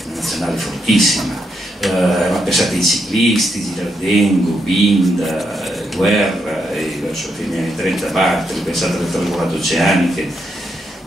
una nazionale fortissima. Uh, ma pensate ai ciclisti, Girardengo, Binda, eh, Guerra, e verso fine anni 30 Bartoli, pensate alle travolate oceaniche,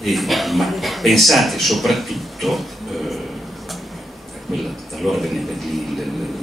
e, ma pensate soprattutto, eh, allora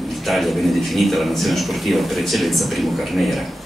l'Italia venne definita la nazione sportiva per eccellenza primo Carnera.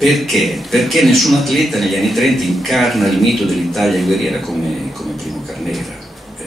Perché? Perché nessun atleta negli anni 30 incarna il mito dell'Italia guerriera come, come primo Carnera. Eh,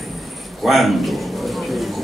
quando eh,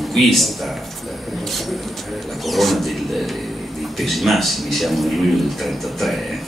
conquista eh, la corona del, dei pesi massimi, siamo nel luglio del 33,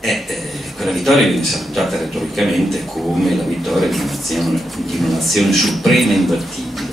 e eh, quella vittoria viene salutata retoricamente come la vittoria di una nazione, di una nazione suprema e imbattibile.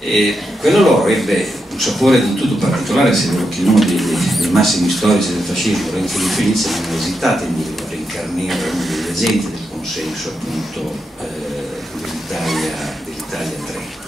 E quello loro ebbe un sapore del tutto particolare, se vero che uno dei, dei, massimi storici del fascismo, Renzo Di Felice, non esitato in dire che Incarnera uno degli agenti del consenso appunto eh, dell'Italia, dell'Italia 30.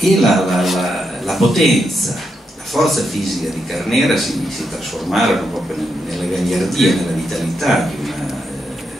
E la, la, la, la, potenza, la forza fisica di Carnera si, si trasformarono proprio nella gagliardia, nella vitalità di una,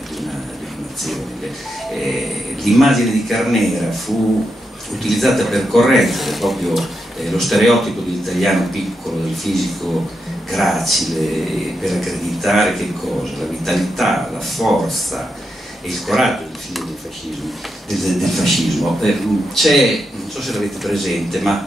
di una, di una nazione. Eh, l'immagine di Carnera fu utilizzata per correggere proprio eh, lo stereotipo dell'italiano piccolo, del fisico gracile, per accreditare che cosa? La vitalità, la forza e il figlio del fascismo. Del, del fascismo. Eh, c'è, non so se l'avete presente, ma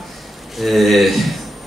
eh,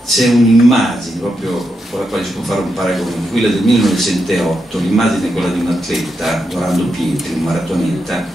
c'è un'immagine proprio con la quale si può fare un paragone, quella del 1908, l'immagine è quella di un atleta, Dorando Pietri, un maratoneta,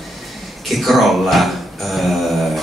che crolla eh,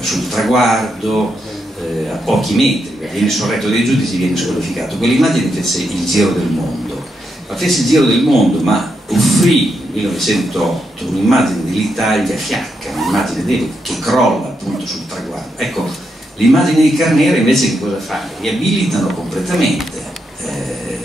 sul traguardo, eh, a pochi metri, viene sorretto dai giudici, viene squalificato. Quell'immagine fece il giro del mondo, ma fece il giro del mondo, ma offrì nel 1908 un'immagine dell'Italia fiacca, un'immagine che crolla appunto sul traguardo. Ecco, l'immagine di Carnera invece che cosa fa? Riabilitano completamente. Eh,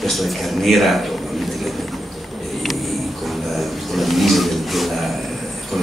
questo è Carnera, eh, con, la,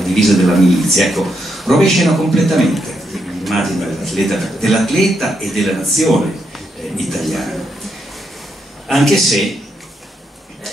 divisa del, della, milizia. Ecco, rovesciano completamente l'immagine dell'atleta, e della nazione eh, italiana. Anche se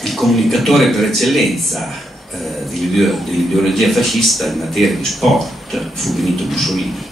il comunicatore per eccellenza eh, dell'ideologia fascista in materia di sport fu Benito Mussolini.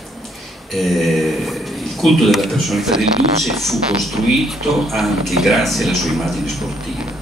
Eh, il culto della personalità del Duce fu costruito anche grazie alla sua immagine sportiva.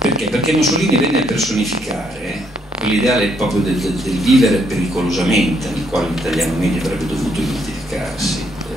Perché? Perché Mussolini venne a personificare quell'ideale proprio del, del, del, vivere pericolosamente nel quale l'italiano medio avrebbe dovuto identificarsi, eh,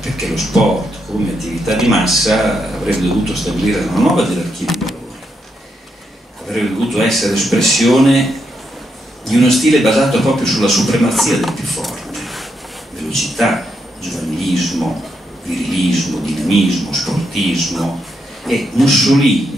perché lo sport come attività di massa avrebbe dovuto stabilire una nuova gerarchia di valori, avrebbe dovuto essere espressione di uno stile basato proprio sulla supremazia del più forte, velocità, giovanilismo, virilismo, dinamismo, sportismo e Mussolini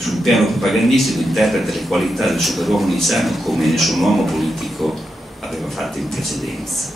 sul piano propagandistico interpreta le qualità del superuomo nizano come nessun uomo politico aveva fatto in precedenza.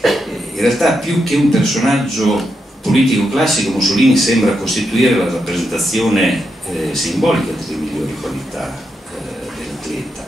Eh, in realtà più che un personaggio politico classico Mussolini sembra costituire la rappresentazione eh, simbolica delle migliori qualità eh, dell'atleta.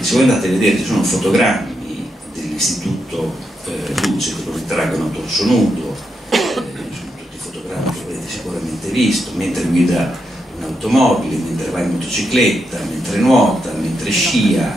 se voi andate a vedere ci sono fotogrammi dell'istituto eh, Luce che lo ritraggono a torso nudo, eh, sono tutti fotogrammi che avete sicuramente visto, mentre guida un'automobile, mentre va in motocicletta, mentre nuota, mentre scia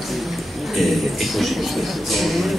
eh, e così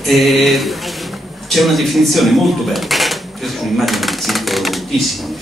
via. C'è una definizione molto bella, questa è un'immagine che circola moltissimo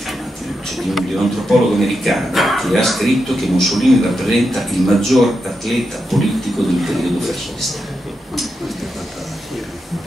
cioè di, un, di antropologo americano che ha scritto che Mussolini rappresenta il maggior atleta politico del periodo fascista.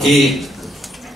E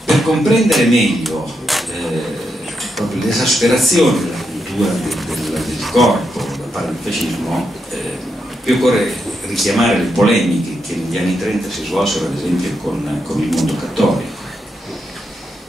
per comprendere meglio eh, proprio l'esasperazione della cultura del, del, del corpo, parte del fascismo, eh, qui occorre richiamare le polemiche che negli anni 30 si svolsero ad esempio con, con il mondo cattolico.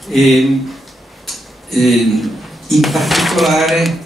E, in particolare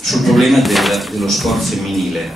sul problema del, dello sport femminile,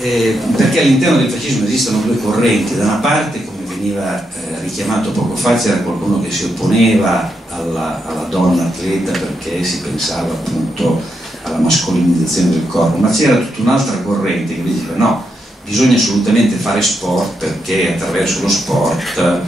eh, perché all'interno del fascismo esistono due correnti, da una parte come veniva eh, richiamato poco fa c'era qualcuno che si opponeva alla, alla donna atleta perché si pensava appunto alla mascolinizzazione del corpo, ma c'era tutta un'altra corrente che diceva no, bisogna assolutamente fare sport perché attraverso lo sport eh,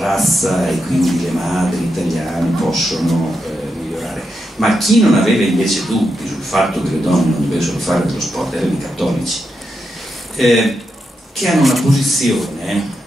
razza e quindi le madri italiane possono eh, migliorare. Ma chi non aveva invece dubbi sul fatto che le donne non dovessero fare dello sport erano i cattolici, eh, che hanno una posizione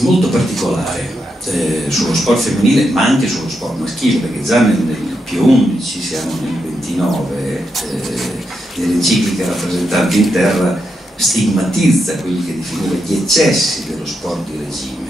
molto particolare eh, sullo sport femminile ma anche sullo sport maschile perché già nel, nel più 11 siamo nel 29 eh, nell'enciclica rappresentante in terra stigmatizza quelli che definiva gli eccessi dello sport di regime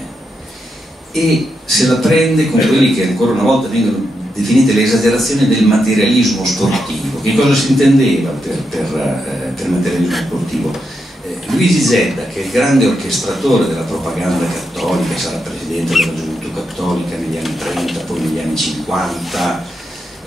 e se la prende con quelli che ancora una volta vengono definite le esagerazioni del materialismo sportivo che cosa si intendeva per, per, eh, per materialismo sportivo? Luigi Zedda, che è il grande orchestratore della propaganda cattolica, sarà presidente della gioventù cattolica negli anni 30, poi negli anni 50,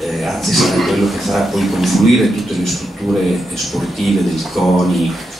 eh, anzi sarà quello che farà poi confluire tutte le strutture sportive del CONI eh,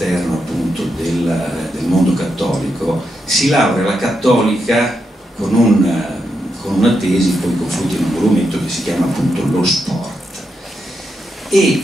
all'interno appunto del, del, mondo cattolico, si laurea la cattolica con, un, con una tesi poi confronti in un monumento che si chiama appunto lo sport. E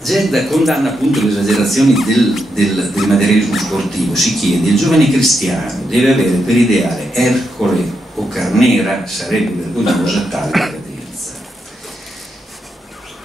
Gedda condanna appunto le esagerazioni del, del, del materialismo sportivo, si chiede, il giovane cristiano deve avere per ideale Ercole o Carnera, sarebbe vergognosa tale decadenza.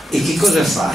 E che cosa fa?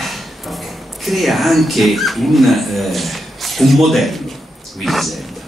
Crea anche un, eh, un modello, Gedda,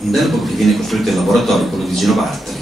un modello che viene costruito in laboratorio, quello di Gino Bartali,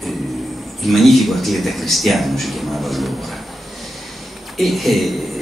eh, il magnifico atleta cristiano si chiamava allora. E, eh,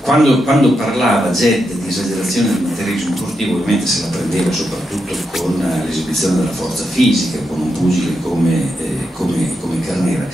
quando, quando, parlava Jed di esagerazione del materialismo sportivo ovviamente se la prendeva soprattutto con l'esibizione della forza fisica, con un pugile come, eh, come, come Carnera.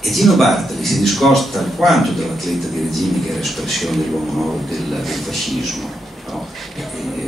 E Gino Bartoli si discosta alquanto dall'atleta di regime che era espressione dell'uomo del, del fascismo. No?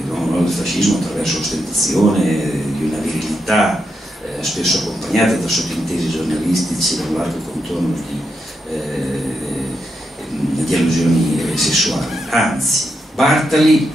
Nuovo del fascismo attraverso l'ostentazione di una virilità eh, spesso accompagnata da sottintesi giornalistici da un largo contorno di eh, di allusioni sessuali, anzi Bartali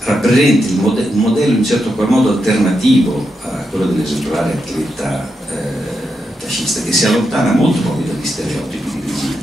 rappresenta il un modello in certo qual modo alternativo a quello dell'esemplare atleta eh, fascista che si allontana molto proprio dagli stereotipi di regime.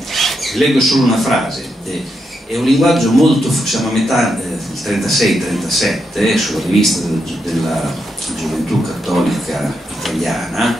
Leggo solo una frase, eh, è un linguaggio molto, siamo a metà del eh, 36-37 eh, sulla rivista della, gioventù cattolica italiana,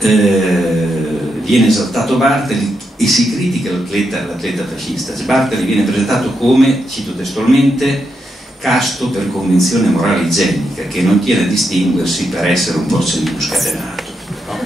eh, viene esaltato Bartali e si critica l'atleta, fascista. Bartali viene presentato come, cito testualmente, casto per convinzione morale igienica, che non tiene a distinguersi per essere un porzellino scatenato. No?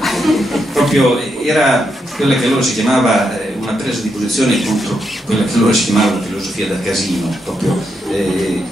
Proprio era quella che allora si chiamava eh, una presa di posizione contro quella che chiamava la filosofia da casino, proprio eh,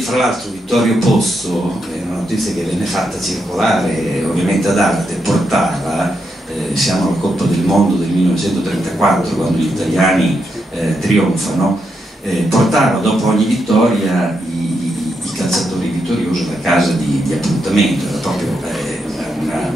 fra l'altro Vittorio Pozzo, è una notizia che venne fatta circolare ovviamente ad arte, portava eh, siamo alla Coppa del Mondo del 1934 quando gli italiani eh, trionfano, eh, portava dopo ogni vittoria i, i, i, calciatori vittoriosi alla casa di, di appuntamento, era proprio eh, una, una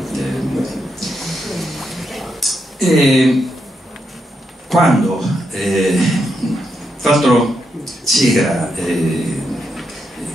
eh, quando eh, c'era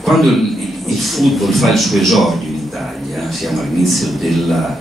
quando il, il, football fa il suo esordio in Italia, siamo all'inizio della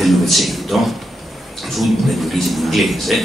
del Novecento, football di origine inglese,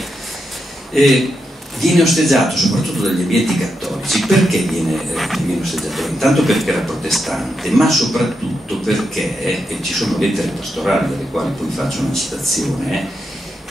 eh, viene osteggiato soprattutto dagli ambienti cattolici. Perché viene, eh, viene, osteggiato? Intanto perché era protestante, ma soprattutto perché, e ci sono lettere pastorali dalle quali poi faccio una citazione,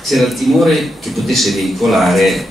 c'era il timore che potesse veicolare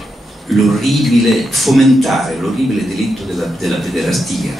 l'orribile, fomentare l'orribile delitto della, della pederastia,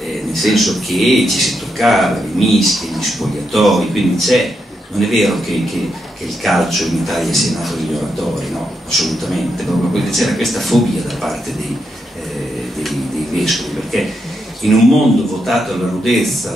eh, nel senso che ci si toccava, le mischie, gli spogliatoi, quindi c'è non è vero che, che, che, il calcio in Italia sia nato dagli oratori, no, assolutamente, proprio c'era questa fobia da parte dei, eh, dei, dei vescovi, perché in un mondo votato alla rudezza,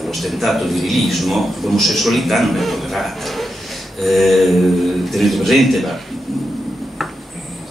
all'ostentato virilismo, l'omosessualità non è tollerata. Eh, tenete presente ma,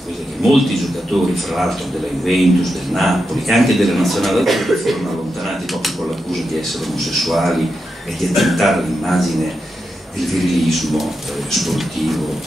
che molti giocatori, fra l'altro della Juventus, del Napoli e anche della Nazionale Azzurra, furono allontanati proprio con l'accusa di essere omosessuali e di attentare all'immagine il virilismo eh, sportivo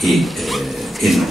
e, eh, e non.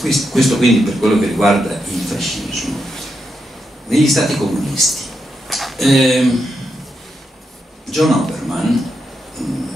Questo, questo, quindi per quello che riguarda il fascismo. Negli stati comunisti, eh, John Oberman, un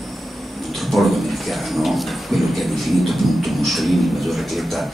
antropologo americano, quello che ha definito appunto Mussolini il maggiore atleta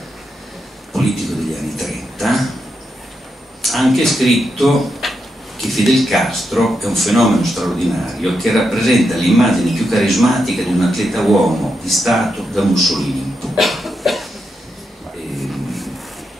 politico degli anni 30, ha anche scritto che Fidel Castro è un fenomeno straordinario che rappresenta l'immagine più carismatica di un atleta uomo di Stato da Mussolini in poi.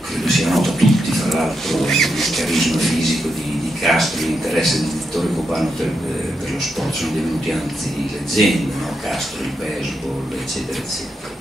credo sia noto a tutti, fra l'altro, il carisma fisico di, di Castro, l'interesse del direttore cubano per, eh, per, lo sport, sono divenuti anzi leggende, no? Castro, il baseball, eccetera, eccetera.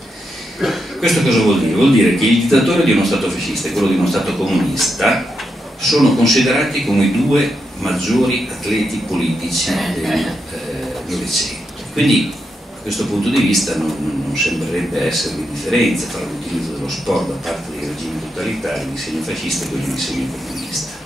Questo cosa vuol dire? Vuol dire che il dittatore di uno Stato fascista e quello di uno Stato comunista sono considerati come i due maggiori atleti politici del eh, Novecento. Quindi da questo punto di vista non, non sembrerebbe esservi differenza tra l'utilizzo dello sport da parte dei regimi totalitari di segno fascista e quelli di segno comunista.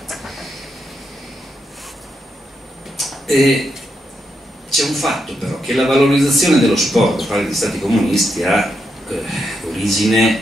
C'è un fatto però, che la valorizzazione dello sport da parte degli stati comunisti ha eh, origine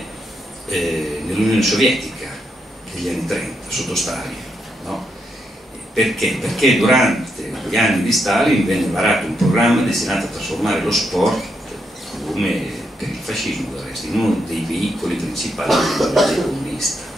eh, nell'Unione Sovietica degli anni 30, sotto Stalin. No? Perché? Perché durante gli anni di Stalin venne varato un programma destinato a trasformare lo sport come per il fascismo del resto, in uno dei veicoli principali dell'ideologia comunista.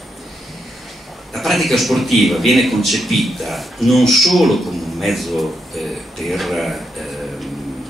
La pratica sportiva viene concepita non solo come un mezzo eh, per ehm,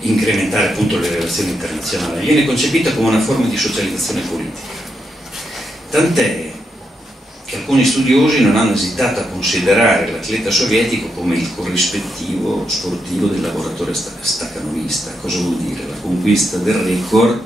incrementare appunto le relazioni internazionali, viene concepita come una forma di socializzazione politica. Tant'è che alcuni studiosi non hanno esitato a considerare l'atleta sovietico come il corrispettivo sportivo del lavoratore staccanovista. Cosa vuol dire? La conquista del record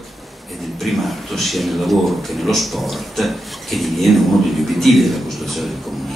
del primato sia nel lavoro che nello sport che diviene uno degli obiettivi della costruzione del comunismo.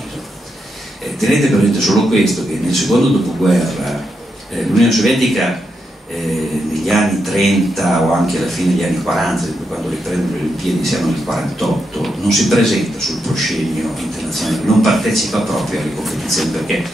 Eh, tenete presente solo questo, che nel secondo dopoguerra eh, l'Unione Sovietica eh, negli anni 30 o anche alla fine degli anni 40, quando riprendono le Olimpiadi siamo nel 48, non si presenta sul proscenio internazionale, non partecipa proprio alle competizioni perché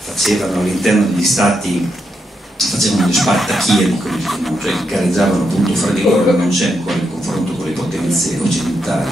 facevano all'interno degli stati facevano le spartachie, cioè gareggiavano appunto fra di loro, non c'è ancora il confronto con le potenze occidentali.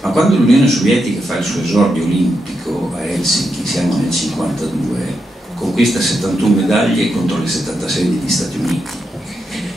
Ma quando l'Unione Sovietica fa il suo esordio olimpico a Helsinki, siamo nel 52, conquista 71 medaglie contro le 76 degli Stati Uniti.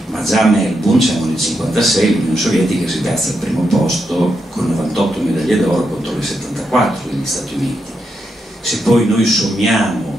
Ma già a Melbourne, siamo nel 56, l'Unione Sovietica si piazza al primo posto con 98 medaglie d'oro contro le 74 degli Stati Uniti. Se poi noi sommiamo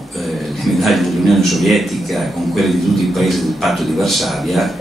le medaglie dell'Unione Sovietica con quelle di tutti i paesi del patto di Varsavia,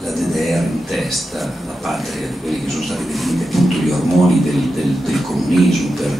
la DDR in testa, la patria di quelli che sono stati definiti appunto gli ormoni del, del, del comunismo per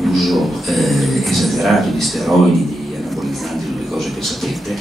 l'uso eh, esagerato di steroidi, di anapolizzanti, tutte le cose che sapete.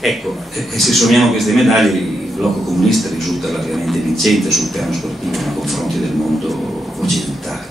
Ecco, e se sommiamo queste medaglie il blocco comunista risulta largamente vincente sul piano sportivo nei confronti del mondo occidentale.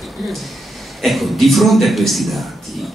Ecco, di fronte a questi dati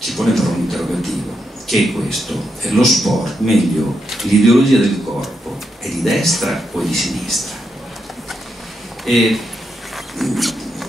si pone però un interrogativo, che è questo, è lo sport, meglio, l'ideologia del corpo, è di destra o è di sinistra? E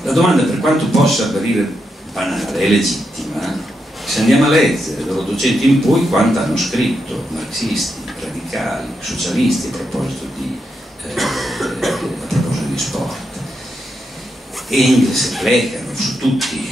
la domanda, per quanto possa apparire banale, è legittima, se andiamo a leggere dall'Ottocento in poi quanto hanno scritto marxisti, radicali, socialisti a proposito di, eh, a proposito di sport. Engels Plekanov, su tutti,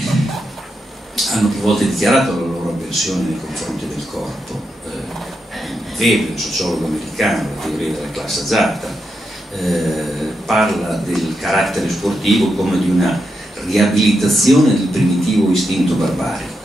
hanno più volte dichiarato la loro avversione nei confronti del corpo. Eh, Weber, sociologo americano, la teoria della classe azzata, eh, parla del carattere sportivo come di una riabilitazione del primitivo istinto barbarico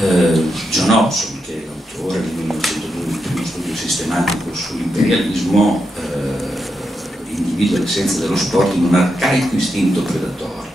eh, John Hobson, che è l'autore del 1902 del primo studio sistematico sull'imperialismo, eh, individua l'essenza dello sport in un arcaico istinto predatorio.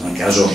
Non a caso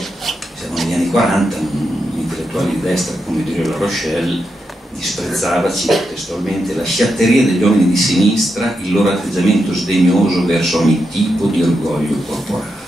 siamo negli anni 40, un intellettuale di destra come Dirio La Rochelle disprezzava, cito testualmente, la sciatteria degli uomini di sinistra, il loro atteggiamento sdegnoso verso ogni tipo di orgoglio corporale.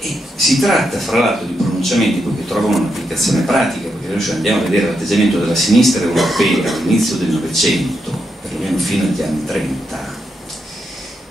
E si tratta fra l'altro di pronunciamenti che trovano un'applicazione pratica, perché se andiamo a vedere l'atteggiamento della sinistra europea all'inizio del Novecento, perlomeno fino agli anni 30,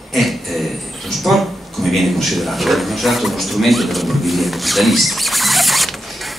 è eh, lo sport come viene considerato? Viene considerato uno strumento della borghesia capitalista.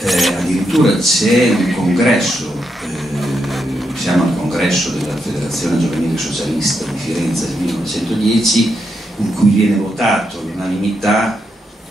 Eh, addirittura c'è un congresso, eh, siamo al congresso della Federazione Giovanile Socialista di Firenze del 1910, in cui viene votato all'unanimità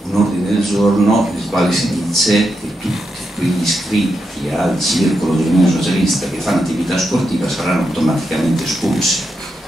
un ordine del giorno nel quale si dice che tutti quegli iscritti al circolo dell'Unione Socialista che fanno attività sportiva saranno automaticamente espulsi.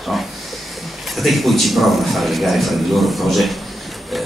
No? Tant'è che poi ci provano a fare le gare fra di loro cose,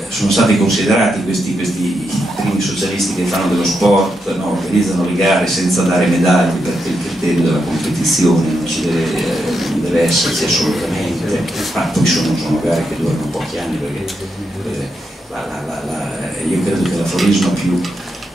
sono stati considerati questi, questi, primi socialisti che fanno dello sport, no? organizzano le gare senza dare medaglie perché il criterio della competizione non, deve, eh, non deve, esserci assolutamente, ma poi sono, sono, gare che durano pochi anni perché eh, la, la, la, io credo che l'aforisma più,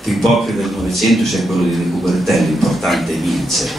più ipocrita del Novecento sia quello di De l'importante è vincere,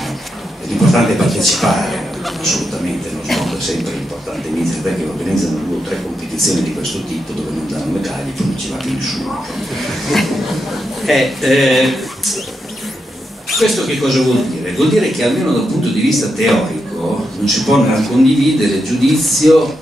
l'importante è partecipare, assolutamente, non sport è sempre l'importante è vincere, perché organizzano due o tre competizioni di questo tipo dove non danno medaglie, poi non ci va più nessuno. Eh, eh, questo che cosa vuol dire? Vuol dire che almeno dal punto di vista teorico non si può condividere il giudizio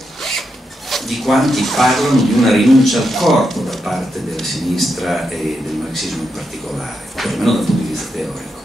di quanti parlano di una rinuncia al corpo da parte della sinistra e del marxismo in particolare, perlomeno dal punto di vista teorico.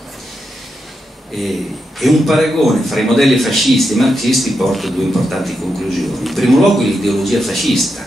E, e un paragone fra i modelli fascisti e marxisti porta a due importanti conclusioni. In primo luogo l'ideologia fascista,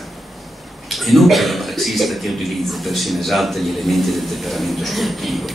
e non quella marxista che utilizza persino esalta gli elementi del temperamento sportivo,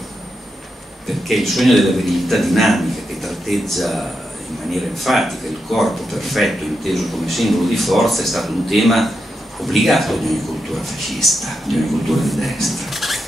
perché il sogno della verità dinamica che tratteggia in maniera enfatica il corpo perfetto inteso come simbolo di forza è stato un tema obbligato di ogni cultura fascista, di ogni cultura di destra.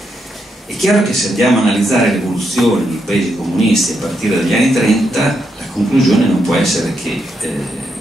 È chiaro che se andiamo a analizzare l'evoluzione dei paesi comunisti a partire dagli anni 30, la conclusione non può essere che eh,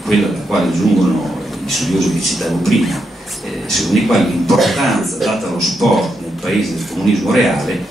quella alla quale giungono gli studiosi che citavo prima, eh, secondo i quali l'importanza data allo sport nel paese del comunismo reale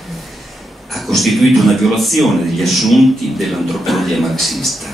ha costituito una violazione degli assunti dell'antropologia marxista.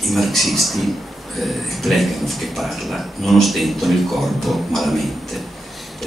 I marxisti, eh, Plekhanov che parla, non ostentano il corpo malamente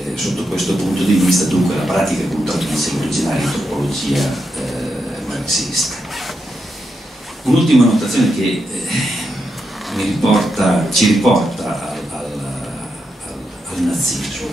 eh, sotto questo punto di vista dunque la pratica contraddice l'originaria antropologia eh, marxista. Un'ultima notazione che eh, riporta, ci riporta al, al, al, al, nazismo.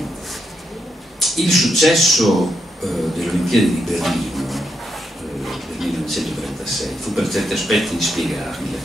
Il successo eh, delle Olimpiadi di Berlino eh, del 1936 fu per certi aspetti inspiegabile.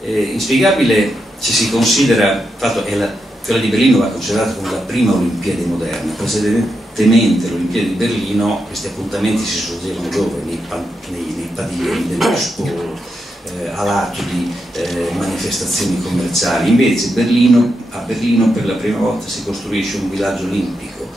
Eh, inspiegabile se si considera, fatto, è la quella di Berlino va considerata come la prima Olimpiade moderna, precedentemente all'Olimpiade di Berlino questi appuntamenti si svolgevano dove? Nei, nei, nei padiglioni dell'Expo, eh, a lato di eh, manifestazioni commerciali. Invece Berlino, a Berlino per la prima volta si costruisce un villaggio olimpico,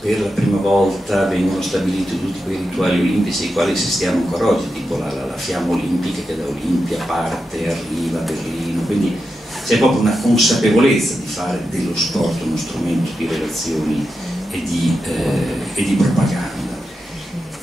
per la prima volta vengono stabiliti tutti quei rituali olimpici ai quali assistiamo ancora oggi, tipo la, la, la fiamma olimpica che da Olimpia parte, arriva a Berlino, quindi c'è proprio una consapevolezza di fare dello sport uno strumento di relazioni e di, eh, e di propaganda.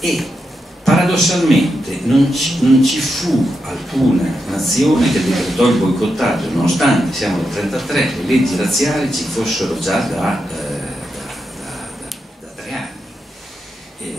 E paradossalmente non ci, non ci, fu alcuna nazione che decretò il boicottaggio, nonostante siamo nel 1933, le leggi razziali ci fossero già da, eh, da, da, da tre anni. E,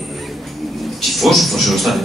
ci fossero, fossero state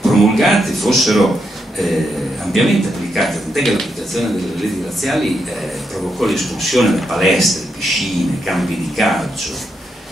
promulgate, fossero eh, ampiamente applicate, tant'è che l'applicazione delle leggi razziali eh, provocò l'espulsione da palestre, piscine, campi di calcio,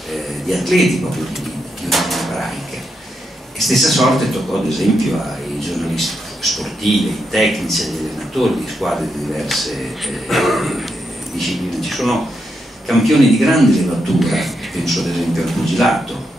eh, di atleti proprio di, di origine ebraica. E stessa sorte toccò ad esempio ai giornalisti sportivi, ai tecnici, agli allenatori di squadre di diverse eh, discipline. Ci sono campioni di grande levatura, penso ad esempio al pugilato,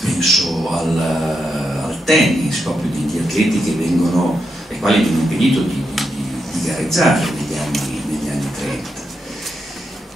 penso al, al tennis, proprio di, di, atleti che vengono, ai quali viene impedito di, di, di gareggiare negli anni, negli anni, 30.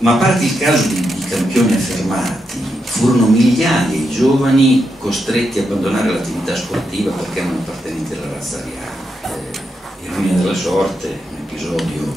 Ma a parte il caso di, campioni affermati, furono migliaia i giovani costretti a abbandonare l'attività sportiva perché erano appartenenti alla razza ariana. Eh, ironia della sorte, un episodio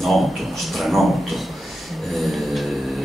noto, stranoto. Eh,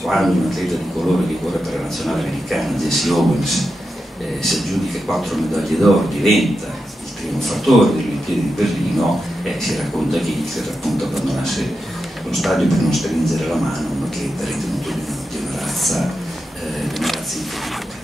quando un atleta di colore che corre per la nazionale americana, Jesse Owens, eh, si aggiudica quattro medaglie d'oro, diventa il trionfatore delle Olimpiadi di Berlino, eh, si racconta che Hitler appunto abbandonasse lo stadio per non stringere la mano a un atleta ritenuto di una, razza, eh, una razza inferiore.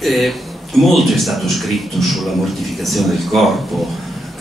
Eh, molto è stato scritto sulla mortificazione del corpo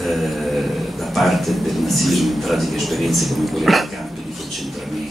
eh, da parte del nazismo in tragiche esperienze come quelle del campo di concentramento.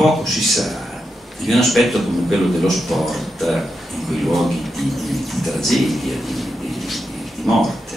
Poco si sa di un aspetto come quello dello sport in quei luoghi di, di, di tragedia, di, di morte,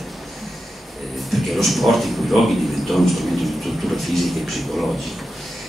eh, perché lo sport in quei luoghi diventò uno strumento di tortura fisica e psicologica.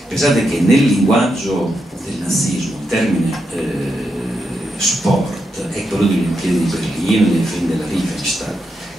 Pensate che nel linguaggio del nazismo il termine eh, sport è quello delle Olimpiadi di Berlino, del film della Riefenstahl,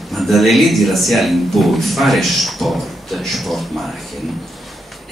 ma dalle leggi razziali in poi fare sport, Sportmachen,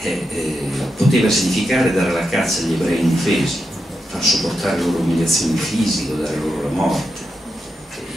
eh, eh, poteva significare dare la caccia agli ebrei indifesi, far sopportare loro umiliazioni fisiche dare loro la morte.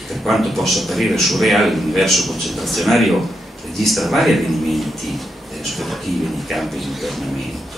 Per quanto possa apparire surreale, l'universo concentrazionario registra vari avvenimenti eh, sportivi nei campi di internamento.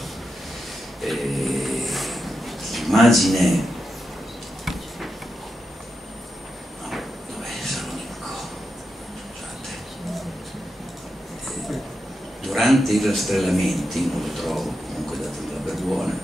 Eh, l'immagine durante i rastrellamenti, non lo trovo comunque datemela per buona,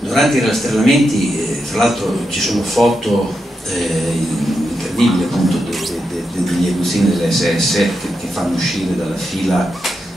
durante i rastrellamenti, eh, tra l'altro ci sono foto eh, incredibili appunto de, de, de, degli aguzzini dell'SS che, che, fanno uscire dalla fila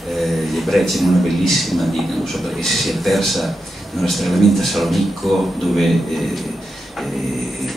eh, gli ebrei, c'è una bellissima di, non so perché si sia persa un rastrellamento a Salonicco dove, eh, eh,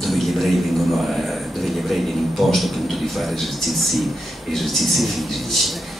dove, gli ebrei vengono, dove gli ebrei viene imposto appunto di fare esercizi, esercizi fisici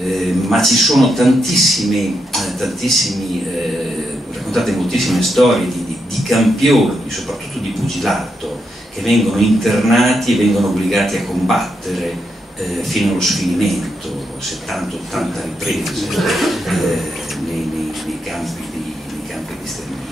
eh, ma ci sono tantissimi, eh, tantissimi eh, raccontate moltissime storie di, di, di, campioni, soprattutto di pugilato, che vengono internati e vengono obbligati a combattere eh, fino allo sfinimento, 70-80 riprese eh, nei, nei, nei, campi di, nei campi di sterminio.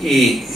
E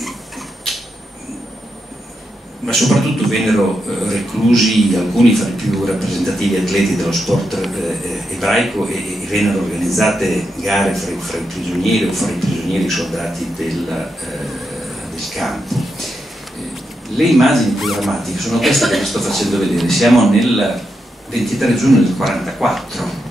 ma soprattutto vennero eh, reclusi alcuni fra i più rappresentativi atleti dello sport eh, ebraico e, vennero organizzate gare fra, i prigionieri o fra i prigionieri soldati del, eh, del campo. Eh, le immagini più drammatiche sono queste che vi sto facendo vedere, siamo nel 23 giugno del 44,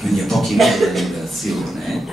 quindi a pochi mesi dalla liberazione,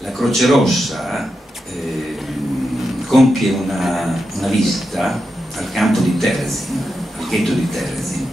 la Croce Rossa ehm, compie una, una visita al campo di Terezin, al ghetto di Terezin.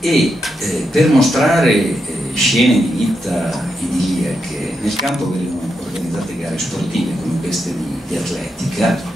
E eh, per mostrare eh, scene di vita idilliache nel campo venivano organizzate gare sportive come queste di, di atletica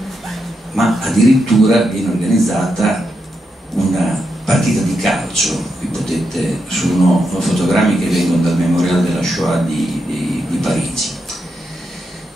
ma addirittura viene organizzata una partita di calcio. Qui potete sono fotogrammi che vengono dal memoriale della Shoah di, di, di Parigi.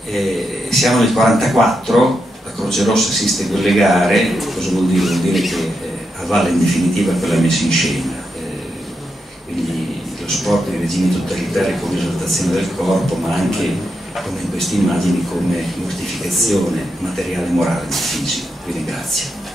Eh, siamo nel 1944 Croce Rossa assiste quelle gare, cosa vuol dire? Vuol dire che eh, avvala in definitiva quella messa in scena, eh, quindi lo sport dei regimi totalitari come esaltazione del corpo, ma anche come in queste immagini come mortificazione materiale, morale fisico. Quindi grazie.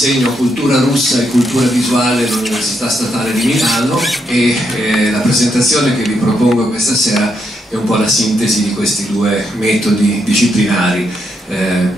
Insegno cultura russa e cultura visuale all'Università Statale di Milano e eh, la presentazione che vi propongo questa sera è un po' la sintesi di questi due metodi disciplinari, eh,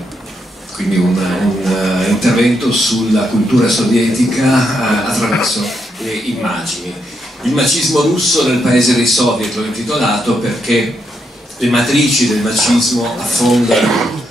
quindi un, un uh, intervento sulla cultura sovietica uh, attraverso le immagini. Il macismo russo nel paese dei soviet l'ho intitolato perché le matrici del macismo affondano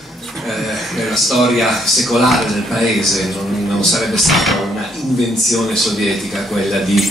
eh, nella storia secolare del paese, non, non, sarebbe stata una invenzione sovietica quella di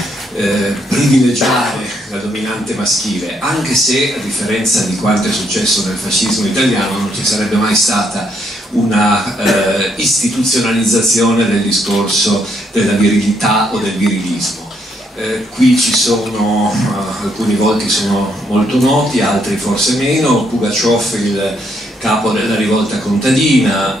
eh, privilegiare la dominante maschile, anche se a differenza di quanto è successo nel fascismo italiano non ci sarebbe mai stata una eh, istituzionalizzazione del discorso della virilità o del virilismo. Eh, qui ci sono, uh, alcuni volti sono molto noti, altri forse meno, Pugaciov, il capo della rivolta contadina,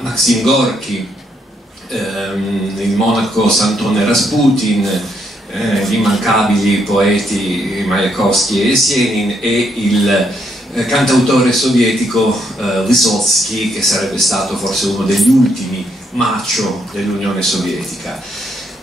Maxim Gorky, ehm, il monaco Santone Rasputin, eh, gli immancabili poeti Mayakovsky e Sienin e il eh, cantautore sovietico eh, Vysotsky che sarebbe stato forse uno degli ultimi macho dell'Unione Sovietica.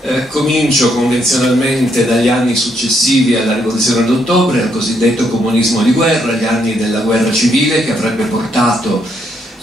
Eh, comincio convenzionalmente dagli anni successivi alla rivoluzione d'ottobre, al cosiddetto comunismo di guerra, gli anni della guerra civile che avrebbe portato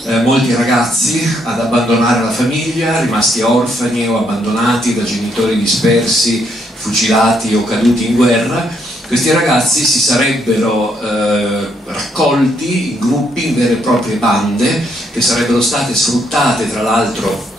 eh, molti ragazzi ad abbandonare la famiglia, rimasti orfani o abbandonati da genitori dispersi, fucilati o caduti in guerra. Questi ragazzi si sarebbero eh, raccolti in gruppi, in vere e proprie bande, che sarebbero state sfruttate tra l'altro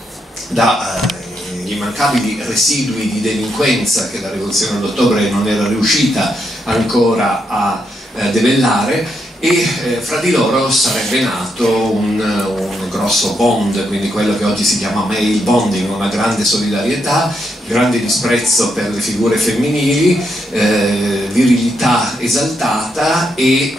da eh, immancabili residui di delinquenza che la rivoluzione d'ottobre non era riuscita ancora a eh, debellare e eh, fra di loro sarebbe nato un, un, grosso bond, quindi quello che oggi si chiama male bonding, una grande solidarietà, grande disprezzo per le figure femminili, eh, virilità esaltata e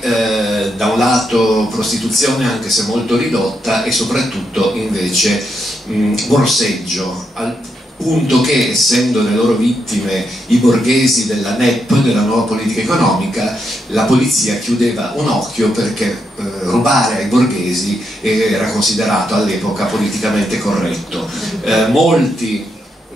eh, da un lato prostituzione anche se molto ridotta e soprattutto invece mh, borseggio, al punto che essendo le loro vittime i borghesi della NEP, della nuova politica economica, la polizia chiudeva un occhio perché eh, rubare ai borghesi era considerato all'epoca politicamente corretto. Eh, molti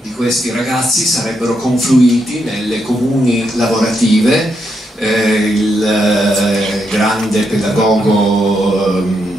di questi ragazzi sarebbero confluiti nelle comuni lavorative, eh, il eh, grande pedagogo ehm,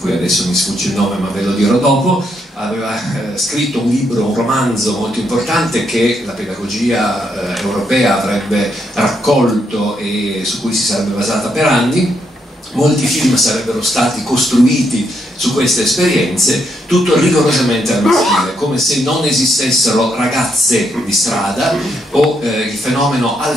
cui adesso mi sfugge il nome ma ve lo dirò dopo, aveva eh, scritto un libro, un romanzo molto importante che la pedagogia eh, europea avrebbe raccolto e su cui si sarebbe basata per anni. Molti film sarebbero stati costruiti su queste esperienze, tutto rigorosamente al maschile, come se non esistessero ragazze di strada o eh, il fenomeno al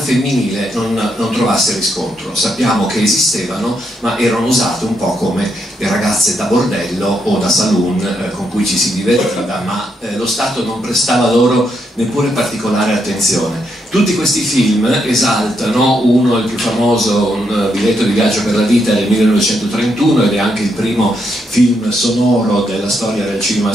femminile non, non, trovasse riscontro. Sappiamo che esistevano, ma erano usate un po' come le ragazze da bordello o da saloon eh, con cui ci si divertiva, ma eh, lo Stato non prestava loro neppure particolare attenzione. Tutti questi film esaltano, uno il più famoso, un biglietto di viaggio per la vita del 1931 ed è anche il primo film sonoro della storia del cinema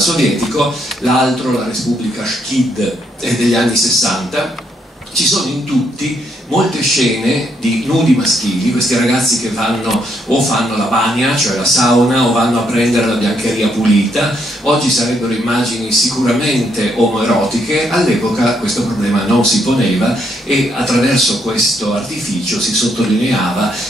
sovietico, l'altro la Repubblica Shkid degli anni 60 ci sono in tutti molte scene di nudi maschili, questi ragazzi che vanno o fanno la bagna, cioè la sauna, o vanno a prendere la biancheria pulita. Oggi sarebbero immagini sicuramente omoerotiche, all'epoca questo problema non si poneva e attraverso questo artificio si sottolineava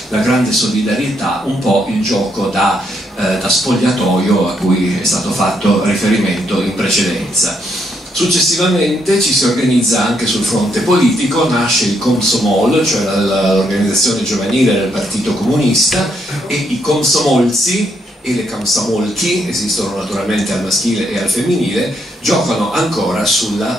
la grande solidarietà, un po' il gioco da, eh, da spogliatoio a cui è stato fatto riferimento in precedenza. Successivamente ci si organizza anche sul fronte politico, nasce il Komsomol, cioè l'organizzazione giovanile del Partito Comunista, e i Komsomolzi e le Kamsamolki, esistono naturalmente al maschile e al femminile, giocano ancora sulla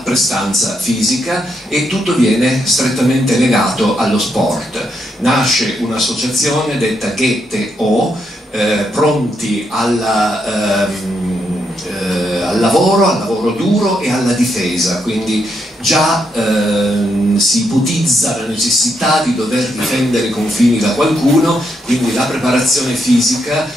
prestanza fisica e tutto viene strettamente legato allo sport. Nasce un'associazione detta GETE-O, eh, pronti alla... Ehm, eh, al lavoro, al lavoro duro e alla difesa, quindi già ehm, si ipotizza la necessità di dover difendere i confini da qualcuno, quindi la preparazione fisica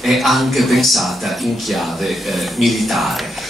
è anche pensata in chiave eh, militare.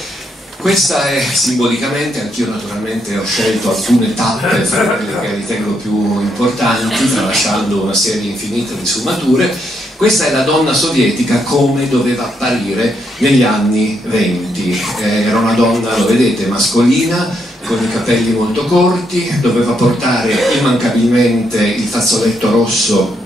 Questa è simbolicamente, anch'io naturalmente ho scelto alcune tappe fra quelle che ritengo più importanti, tralasciando una serie infinita di sfumature, questa è la donna sovietica come doveva apparire negli anni 20. Eh, era una donna, lo vedete, mascolina, con i capelli molto corti, doveva portare immancabilmente il fazzoletto rosso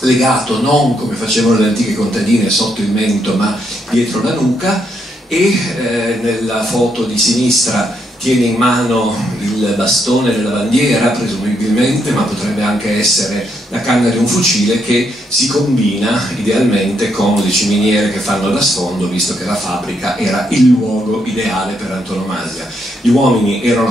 legato non come facevano le antiche contadine sotto il mento ma dietro la nuca e eh, nella foto di sinistra tiene in mano il bastone della bandiera, presumibilmente, ma potrebbe anche essere la canna di un fucile che si combina idealmente con le ciminiere che fanno da sfondo, visto che la fabbrica era il luogo ideale per antonomasia. Gli uomini erano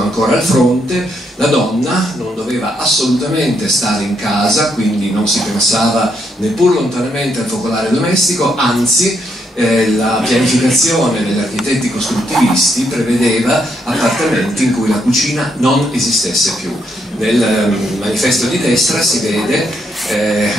ancora al fronte, la donna non doveva assolutamente stare in casa, quindi non si pensava neppur lontanamente al focolare domestico, anzi eh, la pianificazione degli architetti costruttivisti prevedeva appartamenti in cui la cucina non esistesse più. Nel eh, manifesto di destra si vede, eh,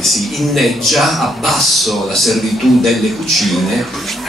si inneggia abbasso la servitù delle cucine,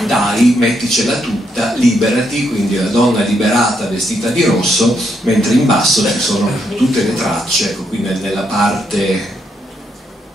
dai, metticela tutta, liberati, quindi la donna liberata vestita di rosso, mentre in basso ci sono tutte le tracce, ecco qui nella parte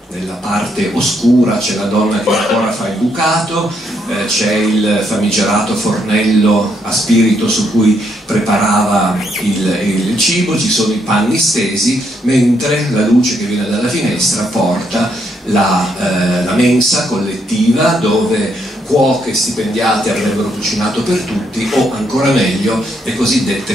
nella parte oscura c'è la donna che ancora fa il bucato, eh, c'è il famigerato fornello a spirito su cui preparava il, il, cibo, ci sono i panni stesi, mentre la luce che viene dalla finestra porta la, eh, la mensa collettiva dove cuoche stipendiate avrebbero cucinato per tutti o ancora meglio le cosiddette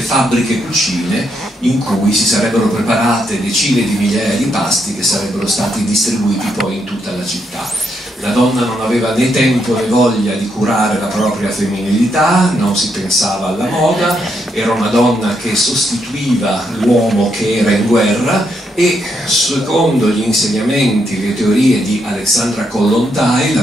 fabbriche cucine in cui si sarebbero preparate decine di migliaia di pasti che sarebbero stati distribuiti poi in tutta la città. La donna non aveva né tempo né voglia di curare la propria femminilità, non si pensava alla moda, era una donna che sostituiva l'uomo che era in guerra e secondo gli insegnamenti, le teorie di Alexandra Kollontai, la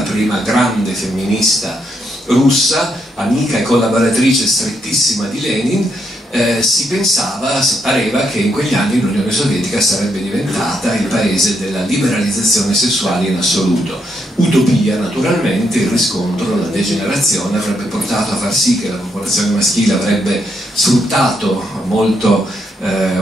prima grande femminista russa, amica e collaboratrice strettissima di Lenin, eh, si pensava, si pareva che in quegli anni l'Unione Sovietica sarebbe diventata il paese della liberalizzazione sessuale in assoluto. Utopia naturalmente, il riscontro, la degenerazione avrebbe portato a far sì che la popolazione maschile avrebbe sfruttato molto eh,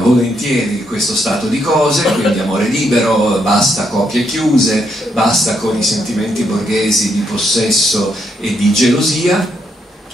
volentieri questo stato di cose, quindi amore libero, basta coppie chiuse, basta con i sentimenti borghesi di possesso e di gelosia,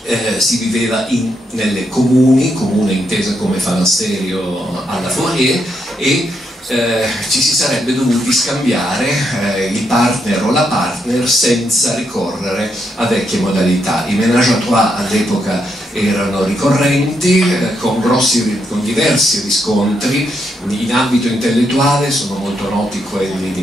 eh, si viveva in, nelle comuni, comune intesa come falasterio alla Fourier, e eh, ci si sarebbe dovuti scambiare eh, il partner o la partner senza ricorrere a vecchie modalità. I ménage à trois all'epoca erano ricorrenti, eh, con, grossi, con diversi riscontri, in ambito intellettuale sono molto noti quelli di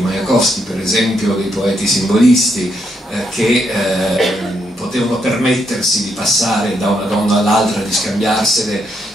Majakovsky, per esempio, dei poeti simbolisti, eh, che eh, potevano permettersi di passare da una donna all'altra, di scambiarsele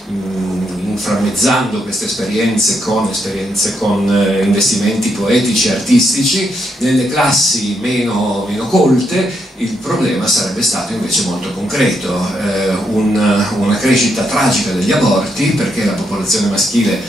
mh, inframmezzando queste esperienze con, esperienze con eh, investimenti poetici e artistici, nelle classi meno, meno, colte il problema sarebbe stato invece molto concreto, eh, un, una crescita tragica degli aborti perché la popolazione maschile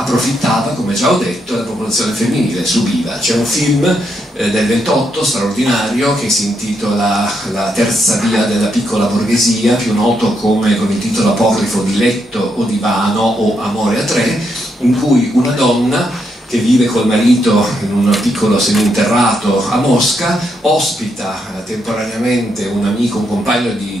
approfittava, come già ho detto, la popolazione femminile subiva. C'è un film eh, del 28 straordinario che si intitola La terza via della piccola borghesia, più noto come con il titolo apocrifo di Letto o Divano o Amore a tre, in cui una donna che vive col marito in un piccolo seminterrato a Mosca, ospita eh, temporaneamente un amico, un compagno di,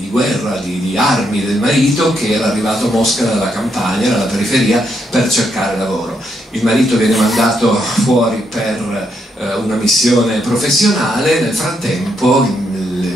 di guerra, di, di, armi del marito che era arrivato a Mosca dalla campagna, dalla periferia, per cercare lavoro. Il marito viene mandato fuori per una missione professionale, nel frattempo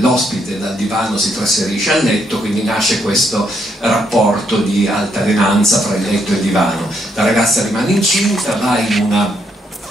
l'ospite dal divano si trasferisce al letto, quindi nasce questo rapporto di altalenanza fra il letto e il divano. La ragazza rimane incinta, va in una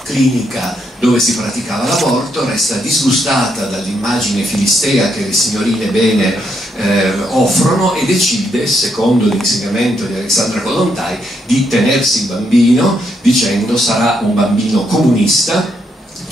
clinica dove si praticava l'aborto, resta disgustata dall'immagine filistea che le signorine bene eh, offrono e decide, secondo l'insegnamento di Alexandra Kolontai, di tenersi il bambino dicendo sarà un bambino comunista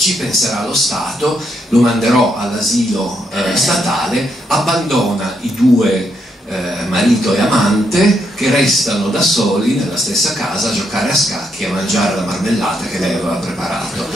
ci penserà lo Stato, lo manderò all'asilo eh, statale, abbandona i due eh, marito e amante che restano da soli nella stessa casa a giocare a scacchi e a mangiare la marmellata che lei aveva preparato.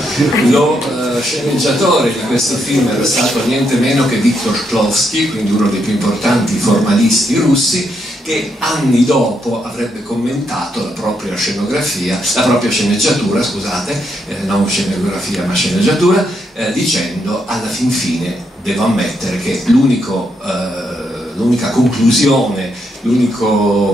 Lo eh, sceneggiatore di questo film era stato niente meno che Viktor Shklovsky, quindi uno dei più importanti formalisti russi, che anni dopo avrebbe commentato la propria scenografia, la propria sceneggiatura, scusate, eh, non scenografia ma sceneggiatura, eh, dicendo alla fin fine devo ammettere che eh, l'unica conclusione, l'unico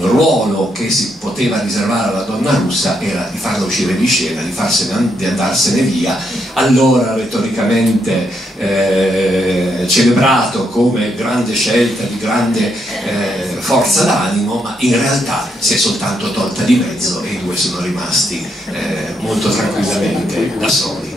ruolo che si poteva riservare alla donna russa era di farla uscire di scena, di, farsene, di andarsene via, allora retoricamente eh, celebrato come grande scelta, di grande eh, forza d'animo, ma in realtà si è soltanto tolta di mezzo e i due sono rimasti eh, molto tranquillamente da soli.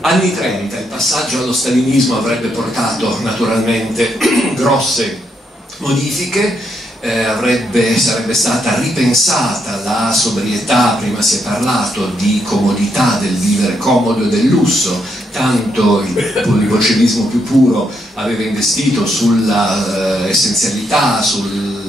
Anni 30, il passaggio allo stalinismo avrebbe portato naturalmente grosse modifiche, eh, avrebbe, sarebbe stata ripensata la sobrietà, prima si è parlato di comodità, del vivere comodo e del lusso, tanto il, il bolscevismo più puro aveva investito sulla eh, essenzialità,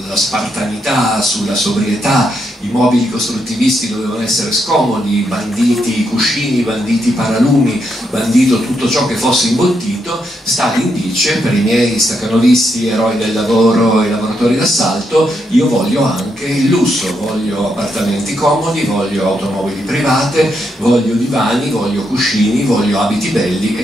sulla spartanità, sulla sobrietà, i mobili costruttivisti dovevano essere scomodi, banditi cuscini, banditi paralumi, bandito tutto ciò che fosse imbottito, Stalin dice per i miei staccanovisti, eroi del lavoro e lavoratori d'assalto, io voglio anche il lusso, voglio appartamenti comodi, voglio automobili private, voglio divani, voglio cuscini, voglio abiti belli e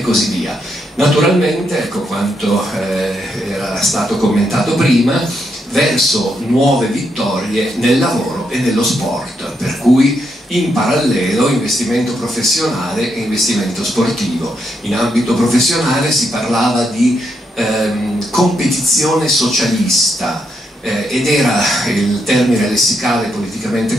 così via. Naturalmente, ecco quanto eh, era stato commentato prima, verso nuove vittorie nel lavoro e nello sport, per cui in parallelo investimento professionale e investimento sportivo. In ambito professionale si parlava di ehm, competizione socialista eh, ed era il termine lessicale politicamente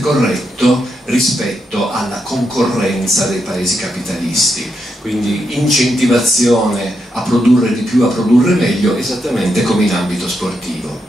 corretto rispetto alla concorrenza dei paesi capitalisti. Quindi incentivazione a produrre di più, a produrre meglio, esattamente come in ambito sportivo.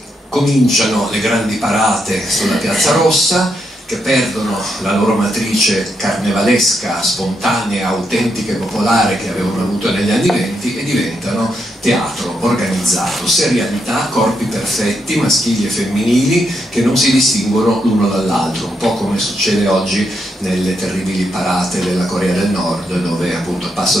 Cominciano le grandi parate sulla Piazza Rossa che perdono la loro matrice carnevalesca, spontanea, autentica e popolare che avevano avuto negli anni venti e diventano teatro organizzato, serialità, corpi perfetti, maschili e femminili che non si distinguono l'uno dall'altro, un po' come succede oggi nelle terribili parate della Corea del Nord dove appunto a passo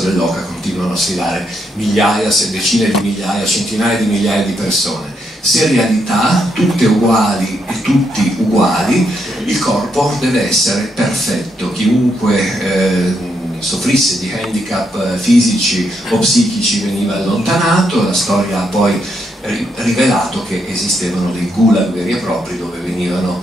dell'oca continuano a sfilare migliaia, se decine di migliaia, centinaia di migliaia di persone serialità, tutte uguali e tutti uguali, il corpo deve essere perfetto, chiunque eh, soffrisse di handicap fisici o psichici veniva allontanato, la storia poi rivelato che esistevano dei gulag veri e propri dove venivano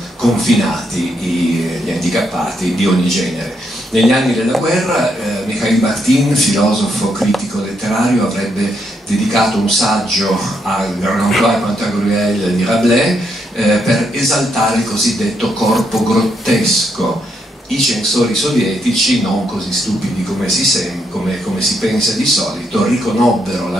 confinati gli handicappati di ogni genere. Negli anni della guerra eh, Mikhail Bakhtin, filosofo critico letterario, avrebbe dedicato un saggio al Grand Croix Pantagruel di Rabelais eh, per esaltare il cosiddetto corpo grottesco i censori sovietici, non così stupidi come si, come, come si, pensa di solito, riconobbero la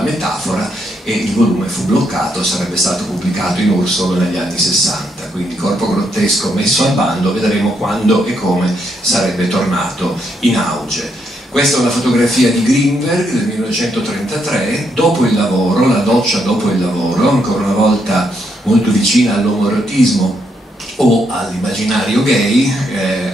metafora e il volume fu bloccato, sarebbe stato pubblicato in URSS solo negli anni 60, quindi corpo grottesco messo al bando, vedremo quando e come sarebbe tornato in auge. Questa è una fotografia di Greenberg del 1933, dopo il lavoro, la doccia dopo il lavoro, ancora una volta molto vicina all'omorotismo o all'immaginario gay, eh,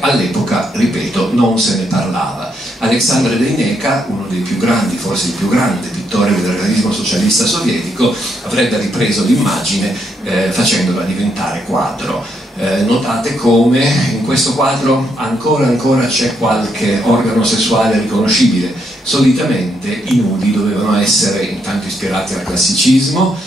all'epoca, ripeto, non se ne parlava. Alexandre Deineka, uno dei più grandi, forse il più grande pittore del realismo socialista sovietico, avrebbe ripreso l'immagine eh, facendola diventare quadro. Eh, notate come in questo quadro ancora ancora c'è qualche organo sessuale riconoscibile. Solitamente i nudi dovevano essere intanto ispirati al classicismo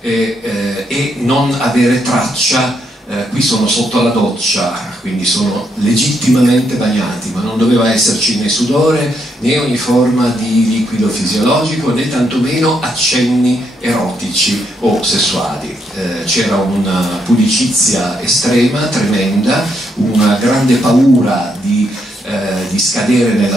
e, eh, e non avere traccia eh, qui sono sotto la doccia, quindi sono legittimamente bagnati, ma non doveva esserci né sudore né ogni forma di liquido fisiologico né tantomeno accenni erotici o sessuali. Eh, c'era una pudicizia estrema, tremenda, una grande paura di eh, di scadere nella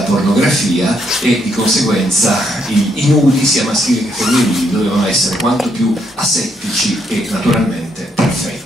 pornografia e di conseguenza i, i, nudi sia maschili che femminili dovevano essere quanto più asettici e naturalmente perfetti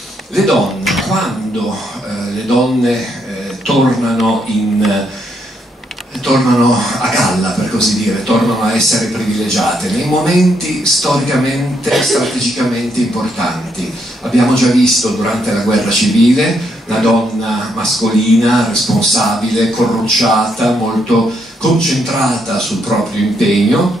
le donne, quando eh, le donne eh, tornano, in, eh, tornano, a galla, per così dire, tornano a essere privilegiate, nei momenti storicamente, strategicamente importanti. Abbiamo già visto durante la guerra civile una donna mascolina, responsabile, corrucciata, molto concentrata sul proprio impegno.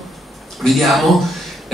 Vediamo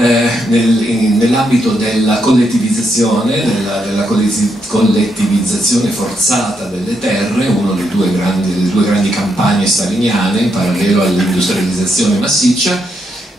eh, nel, nell'ambito della collettivizzazione, della, della, collettivizzazione forzata delle terre, una delle due grandi, delle due grandi campagne staliniane in parallelo all'industrializzazione massiccia,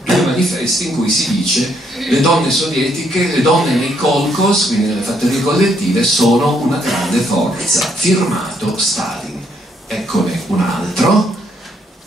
due manifesti in cui si dice le donne sovietiche, le donne nei kolkos, quindi nelle fattorie collettive, sono una grande forza, firmato Stalin. Eccone un altro,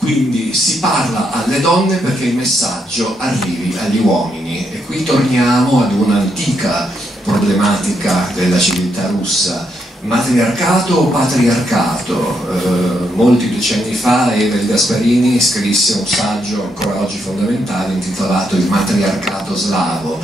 quindi si parla alle donne perché il messaggio arrivi agli uomini. E qui torniamo ad un'antica problematica della civiltà russa, matriarcato o patriarcato? Eh, molti decenni fa Evel Gasparini scrisse un saggio ancora oggi fondamentale intitolato Il matriarcato slavo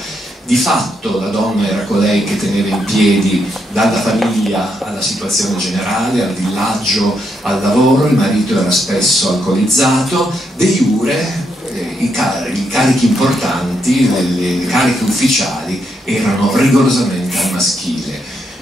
di fatto la donna era colei che teneva in piedi dalla famiglia alla situazione generale, al villaggio, al lavoro, il marito era spesso alcolizzato, de jure eh, i, car i, carichi importanti, le, le cariche ufficiali erano rigorosamente al maschile.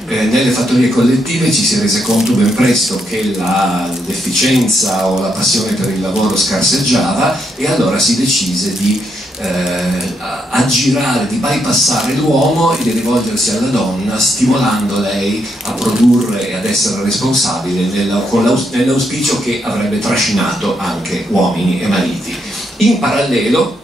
Eh, nelle fattorie collettive ci si è rese conto ben presto che l'efficienza o la passione per il lavoro scarseggiava e allora si decise di eh, aggirare, di bypassare l'uomo e di rivolgersi alla donna stimolando lei a produrre e ad essere responsabile nell'auspicio che avrebbe trascinato anche uomini e mariti. In parallelo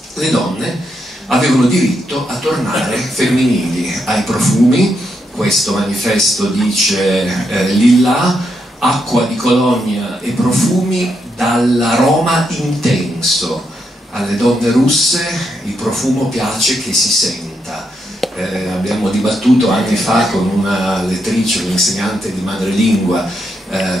le donne avevano diritto a tornare femminili ai profumi, questo manifesto dice eh, Lilla, acqua di colonia e profumi dall'aroma intenso alle donne russe il profumo piace che si senta. Eh, abbiamo dibattuto anni fa con una lettrice, un'insegnante di madrelingua, eh,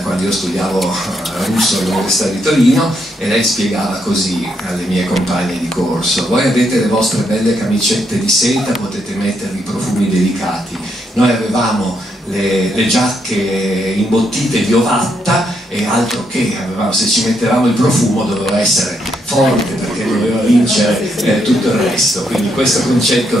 quando io studiavo eh, russo all'Università di Torino e lei spiegava così alle mie compagne di corso voi avete le vostre belle camicette di seta potete mettervi profumi delicati noi avevamo le, le, giacche imbottite di ovatta e altro che, avevamo, se ci mettevamo il profumo doveva essere forte perché doveva vincere eh, tutto il resto, quindi questo concetto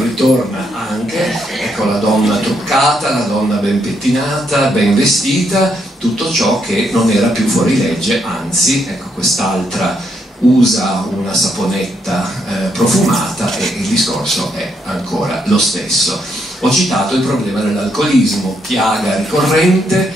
ritorna anche, ecco la donna truccata, la donna ben pettinata, ben vestita, tutto ciò che non era più fuori legge, anzi, ecco quest'altra usa una saponetta eh, profumata e il discorso è ancora lo stesso ho citato il problema dell'alcolismo, piaga ricorrente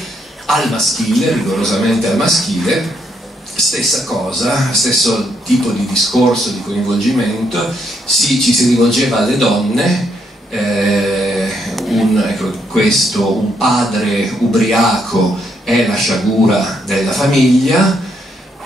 al maschile, rigorosamente al maschile, stessa cosa, stesso tipo di discorso, di coinvolgimento, si, ci si rivolgeva alle donne eh, un, ecco, questo, un padre ubriaco è la sciagura della famiglia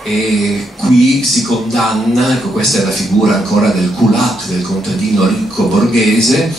e qui si condanna, ecco questa è la figura ancora del culat, del contadino ricco borghese,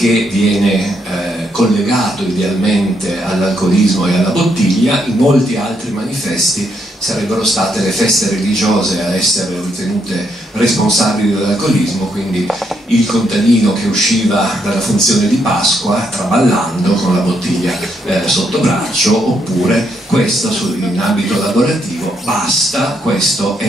che viene eh, collegato idealmente all'alcolismo e alla bottiglia, in molti altri manifesti sarebbero state le feste religiose a essere ritenute responsabili dell'alcolismo, quindi il contadino che usciva dalla funzione di Pasqua traballando con la bottiglia eh, sotto braccio, oppure questo in ambito lavorativo, basta, questo è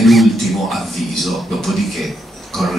l'ultimo avviso, dopodiché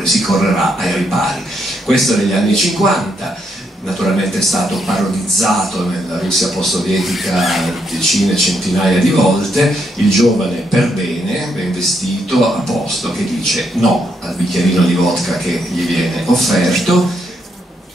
si correrà ai ripari. Questo negli anni 50, naturalmente è stato parodizzato nella Russia post-sovietica decine, centinaia di volte, il giovane per bene, ben vestito, a posto, che dice no al bicchierino di vodka che gli viene offerto,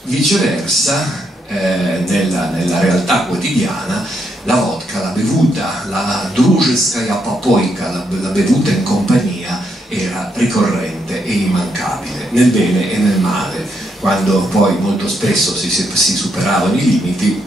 viceversa eh, nella, nella, realtà quotidiana la vodka, la bevuta, la družeskaya papoika, la, la bevuta in compagnia era ricorrente e immancabile nel bene e nel male quando poi molto spesso si, si superavano i limiti,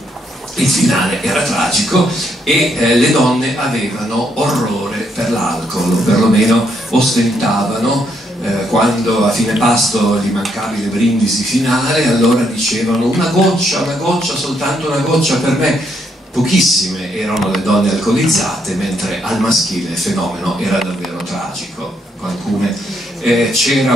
il finale era tragico e eh, le donne avevano orrore per l'alcol, o perlomeno ostentavano eh, quando a fine pasto gli mancavi le brindisi finale, allora dicevano una goccia, una goccia, soltanto una goccia per me. Pochissime erano le donne alcolizzate, mentre al maschile il fenomeno era davvero tragico. Alcune, eh, c'era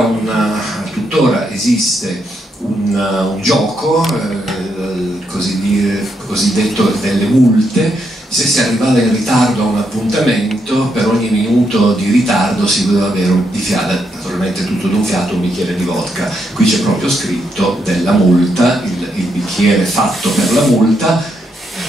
una, tuttora esiste un, un gioco, eh, così dire, cosiddetto delle multe, se si arrivava in ritardo a un appuntamento, per ogni minuto di ritardo si doveva avere un, di fiato, naturalmente tutto d'un fiato, un bicchiere di vodka. Qui c'è proprio scritto della multa, il, il bicchiere fatto per la multa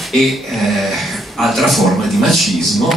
e eh, altra forma di macismo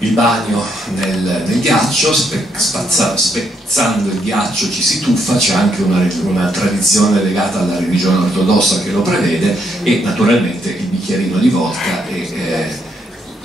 il bagno nel, nel ghiaccio, spe, spazza, spezzando il ghiaccio ci si tuffa, c'è anche una, una, tradizione legata alla religione ortodossa che lo prevede e naturalmente il bicchierino di vodka e eh,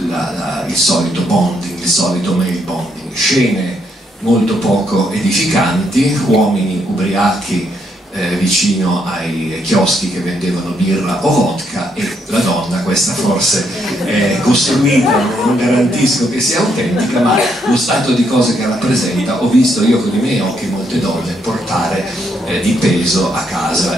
la, la, il solito bonding, il solito mail bonding, scene molto poco edificanti, uomini ubriachi eh, vicino ai chioschi che vendevano birra o vodka e la donna, questa forse è costruita, non garantisco che sia autentica, ma lo stato di cose che rappresenta, ho visto io con i miei occhi molte donne portare eh, di peso a casa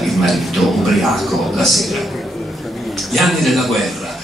il marito ubriaco la sera. Gli anni della guerra,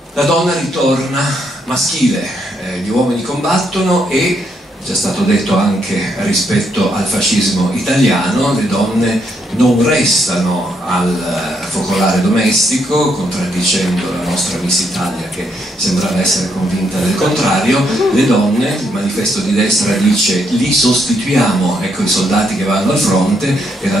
la donna ritorna maschile, eh, gli uomini combattono e c'è stato detto anche rispetto al fascismo italiano, le donne non restano al focolare domestico, contraddicendo la nostra Miss Italia che sembrava essere convinta del contrario, le donne, il manifesto di destra dice li sostituiamo, ecco i soldati che vanno al fronte e la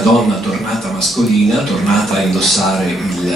donna tornata mascolina, tornata a indossare il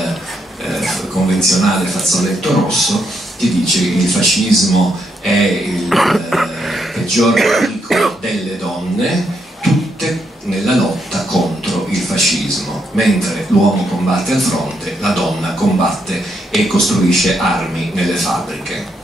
eh, convenzionale fazzoletto rosso, che dice il fascismo è il... Eh, peggior nemico delle donne, tutte nella lotta contro il fascismo. Mentre l'uomo combatte al fronte, la donna combatte e costruisce armi nelle fabbriche.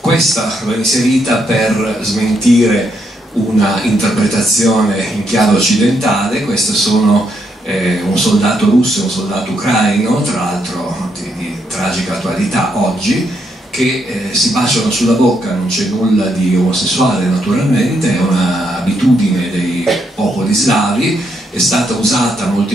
Questa l'ho inserita per smentire una interpretazione in chiave occidentale, queste sono eh, un soldato russo e un soldato ucraino, tra l'altro di, di tragica attualità oggi, che eh, si baciano sulla bocca, non c'è nulla di omosessuale naturalmente, è un'abitudine dei popoli slavi, è stata usata molto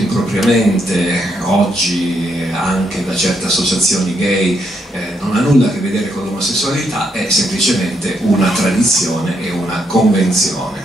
impropriamente oggi anche da certe associazioni gay, eh, non ha nulla a che vedere con l'omosessualità, è semplicemente una tradizione e una convenzione,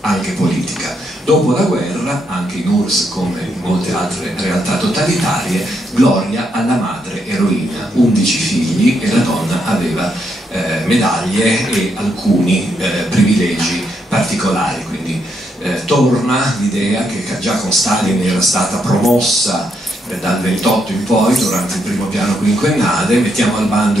anche politica. Dopo la guerra, anche in URSS come in molte altre realtà totalitarie, gloria alla madre eroina, 11 figli e la donna aveva eh, medaglie e alcuni eh, privilegi particolari, quindi eh, torna l'idea che già con Stalin era stata promossa dal 28 in poi, durante il primo piano quinquennale, mettiamo al bando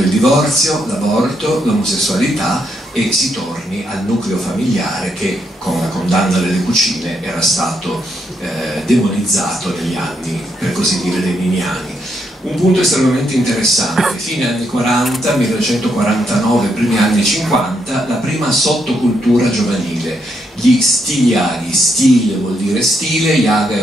il divorzio, l'aborto, l'omosessualità, e si torni al nucleo familiare che con la condanna delle cucine era stato eh, demonizzato negli anni, per così dire, dei miniani. Un punto estremamente interessante. Fine anni 40, 1949, primi anni 50, la prima sottocultura giovanile, gli stiliaghi. Stile vuol dire stile, yaga è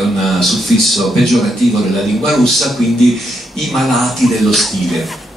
un suffisso peggiorativo della lingua russa, quindi i malati dello stile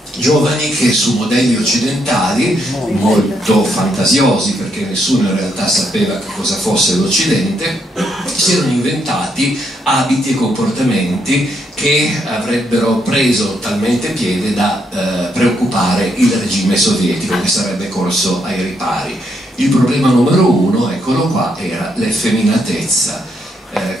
giovani che su modelli occidentali molto fantasiosi perché nessuno in realtà sapeva che cosa fosse l'Occidente si erano inventati abiti e comportamenti che avrebbero preso talmente piede da eh, preoccupare il regime sovietico che sarebbe corso ai ripari. Il problema numero uno, eccolo qua, era l'effeminatezza. Eh,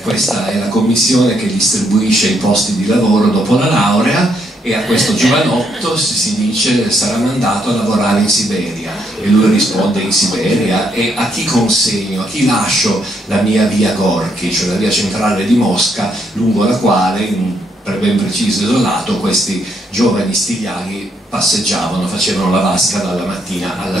questa è la commissione che distribuisce i posti di lavoro dopo la laurea e a questo giovanotto si dice sarà mandato a lavorare in Siberia e lui risponde in Siberia e a chi consegno, a chi lascio la mia via Gorky, cioè la via centrale di Mosca lungo la quale in per ben preciso isolato questi giovani stigliani passeggiavano, facevano la vasca dalla mattina alla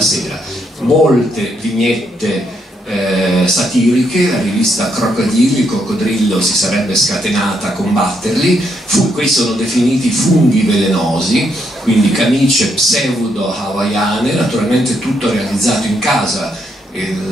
sera. Molte vignette eh, satiriche, la rivista Crocodilli, il coccodrillo si sarebbe scatenata a combatterli, Fu, questi sono definiti funghi velenosi, quindi camicie pseudo-hawaiane, naturalmente tutto realizzato in casa,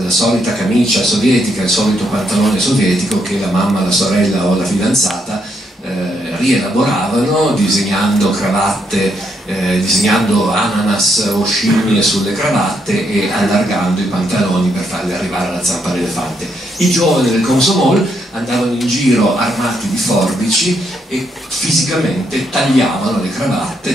la solita camicia sovietica, il solito pantalone sovietico che la mamma, la sorella o la fidanzata eh, rielaboravano disegnando cravatte, eh, disegnando ananas o scimmie sulle cravatte e allargando i pantaloni per farli arrivare alla zampa d'elefante. I giovani del Consomol andavano in giro armati di forbici e fisicamente tagliavano le cravatte,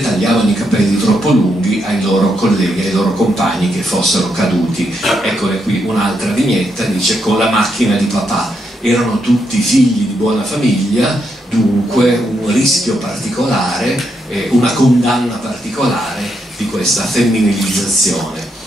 tagliavano i capelli troppo lunghi ai loro colleghi, ai loro compagni che fossero caduti. Eccole qui un'altra vignetta, dice con la macchina di papà. Erano tutti figli di buona famiglia, dunque un rischio particolare, eh, una condanna particolare di questa femminilizzazione.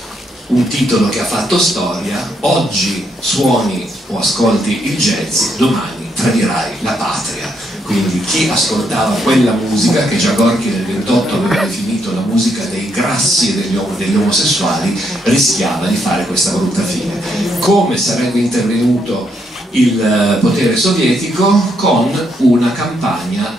Un titolo che ha fatto storia, oggi suoni o ascolti il jazz, domani tradirai la patria. Quindi chi ascoltava quella musica che già Gorky nel 28 aveva definito la musica dei grassi e degli, degli omosessuali rischiava di fare questa brutta fine. Come sarebbe intervenuto il eh, potere sovietico con una campagna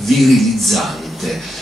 virilizzante.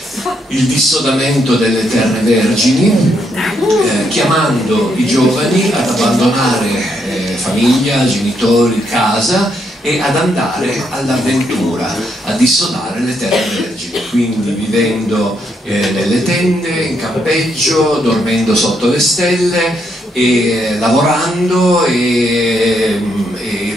Il dissodamento delle terre vergini, eh, chiamando i giovani ad abbandonare eh, famiglia, genitori, casa e ad andare all'avventura, a dissodare le terre vergini, quindi vivendo eh, nelle tende, in campeggio, dormendo sotto le stelle, e lavorando e, e,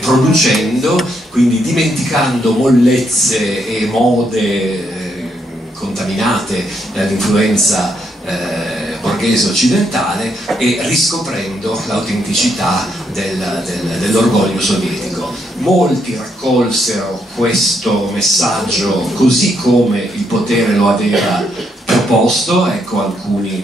producendo, quindi dimenticando mollezze e mode eh, contaminate dall'influenza eh, borghese occidentale e riscoprendo l'autenticità del, del, dell'orgoglio sovietico. Molti raccolsero questo messaggio così come il potere lo aveva proposto, ecco alcuni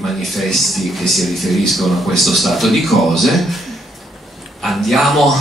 manifesti che si riferiscono a questo stato di cose, andiamo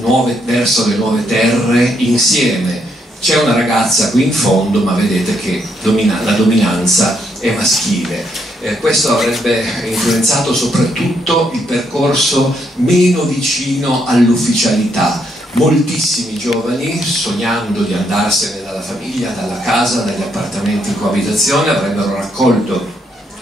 nuove, verso le nuove terre insieme. C'è una ragazza qui in fondo, ma vedete che domina, la dominanza è maschile. Eh, questo avrebbe influenzato soprattutto il percorso meno vicino all'ufficialità, moltissimi giovani, sognando di andarsene dalla famiglia, dalla casa, dagli appartamenti in coabitazione, avrebbero raccolto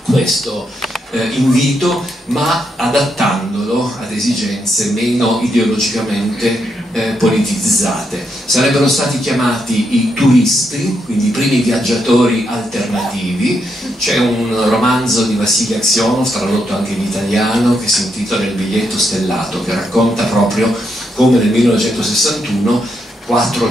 questo eh, invito, ma adattandolo ad esigenze meno ideologicamente eh, politizzate. Sarebbero stati chiamati i turisti, quindi i primi viaggiatori alternativi. C'è un romanzo di Vassili Aksionov, tradotto anche in italiano, che si intitola Il biglietto stellato, che racconta proprio come nel 1961 quattro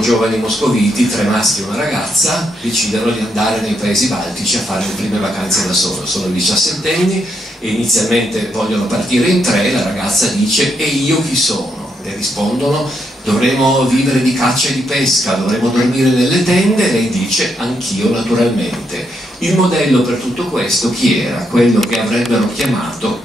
giovani moscoviti, tre maschi e una ragazza, decidono di andare nei paesi baltici a fare le prime vacanze da solo. Sono 17 anni e inizialmente vogliono partire in tre, la ragazza dice e io chi sono? E rispondono dovremo vivere di caccia e di pesca, dovremo dormire nelle tende, lei dice anch'io naturalmente. Il modello per tutto questo chi era? Quello che avrebbero chiamato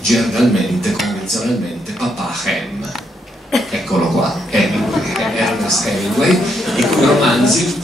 gergalmente, convenzionalmente, papà Hem eccolo qua, Hemingway, Ernest Hemingway, i cui romanzi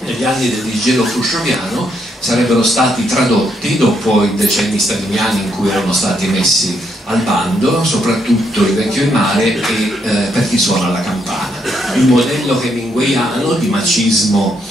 negli anni del disgelo khrushcheviano sarebbero stati tradotti dopo i decenni staliniani in cui erano stati messi al bando, soprattutto Il vecchio in mare e eh, Per chi suona la campana. Il modello hemingwayano di macismo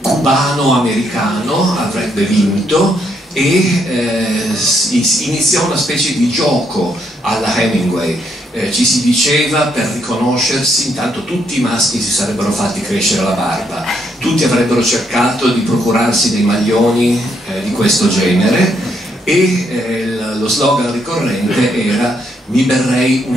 cubano-americano avrebbe vinto e eh, iniziò una specie di gioco alla Hemingway. Eh, ci si diceva per riconoscersi, intanto tutti i maschi si sarebbero fatti crescere la barba, tutti avrebbero cercato di procurarsi dei maglioni eh, di questo genere. E eh, lo slogan ricorrente era mi berrei un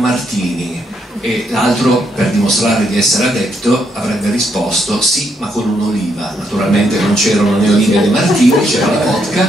martini e l'altro per dimostrare di essere adepto avrebbe risposto sì ma con un'oliva naturalmente non c'erano né olive né martini c'era la vodka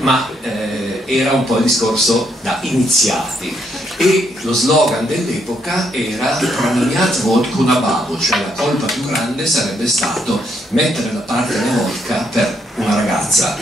ma eh, era un po' il discorso da iniziati e lo slogan dell'epoca era Pranamiat vodka una babo cioè la colpa più grande sarebbe stato mettere da parte la vodka per una ragazza.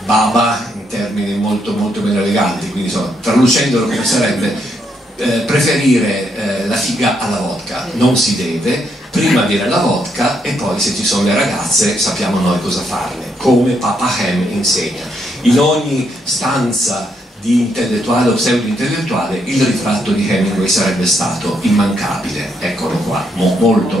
Baba in termini molto molto meno eleganti quindi insomma traducendolo come sarebbe eh, preferire eh, la figa alla vodka, non si deve, prima viene la vodka e poi se ci sono le ragazze sappiamo noi cosa farne, come Papa Hem insegna. In ogni stanza di intellettuale o pseudo-intellettuale il ritratto di Hemingway sarebbe stato immancabile, eccolo qua, mo molto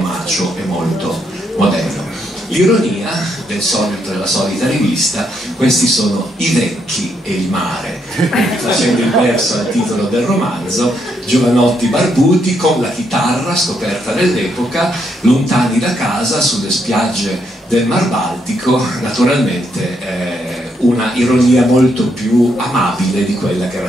macio e molto moderno. L'ironia del solito, della solita rivista, questi sono i vecchi e il mare, facendo il verso al titolo del romanzo, giovanotti barbuti con la chitarra scoperta nell'epoca, lontani da casa sulle spiagge del Mar Baltico, naturalmente eh, una ironia molto più amabile di quella che era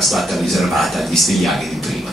stata riservata agli stigliani di prima.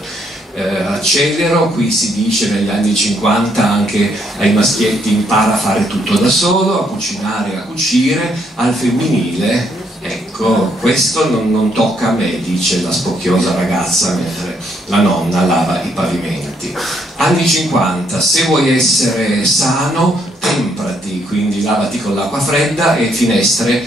Eh, accelero, qui si dice negli anni 50 anche ai maschietti impara a fare tutto da solo, a cucinare, a cucire, al femminile ecco questo non, non, tocca a me dice la spocchiosa ragazza mentre la nonna lava i pavimenti. Anni 50 se vuoi essere sano temprati quindi lavati con l'acqua fredda e finestre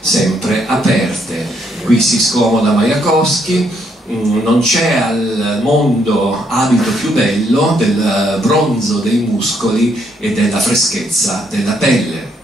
sempre aperte qui si scomoda Majakowski Mm, non c'è al mondo abito più bello del bronzo dei muscoli e della freschezza della pelle.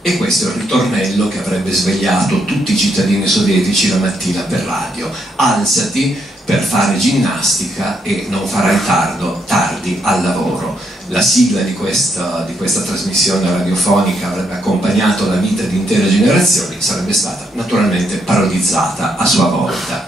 E questo è il ritornello che avrebbe svegliato tutti i cittadini sovietici la mattina per radio. Alzati per fare ginnastica e non farai tardo, tardi al lavoro la sigla di questa, di questa, trasmissione radiofonica avrebbe accompagnato la vita di intere generazioni, sarebbe stata naturalmente parodizzata a sua volta.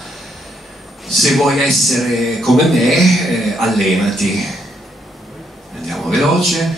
Se vuoi essere come me, eh, allenati. Andiamo veloce.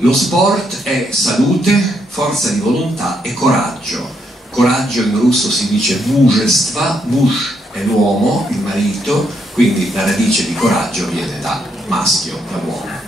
Lo sport è salute, forza di volontà e coraggio. Coraggio in russo si dice mujestva, muj è l'uomo, il marito, quindi la radice di coraggio viene da maschio, da uomo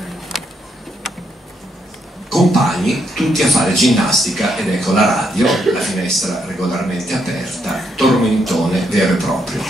compagni tutti a fare ginnastica ed ecco la radio, la finestra regolarmente aperta, tormentone vero e proprio.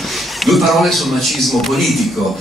Due parole sul macismo politico.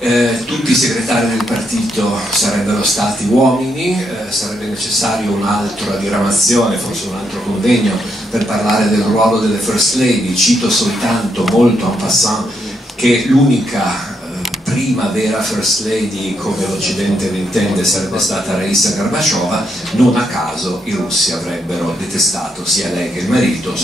Eh, tutti i segretari del partito sarebbero stati uomini, eh, sarebbe necessario un'altra diramazione, forse un altro convegno per parlare del ruolo delle first lady. Cito soltanto molto en passant che l'unica prima vera first lady come l'Occidente l'intende sarebbe stata Raisa Garbashova, non a caso i russi avrebbero detestato sia lei che il marito,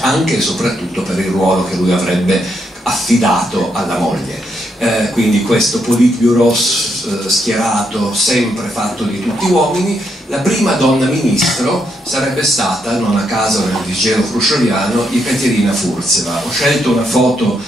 anche e soprattutto per il ruolo che lui avrebbe affidato alla moglie. Eh, quindi questo Politburo eh, schierato, sempre fatto di tutti uomini, la prima donna ministro sarebbe stata, non a caso nel digero cruscioviano, Ekaterina Furzeva. Ho scelto una foto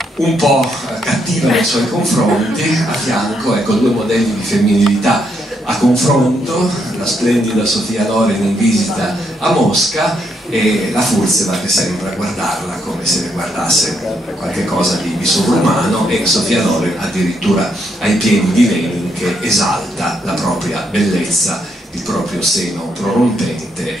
un po' cattiva nei suoi confronti, a fianco ecco, due modelli di femminilità a confronto, la splendida Sofia Loren in visita a Mosca e la Furzeva che sembra guardarla come se ne guardasse qualcosa di, di sovrumano e Sofia Loren addirittura ai piedi di Lenin che esalta la propria bellezza, il proprio seno prorompente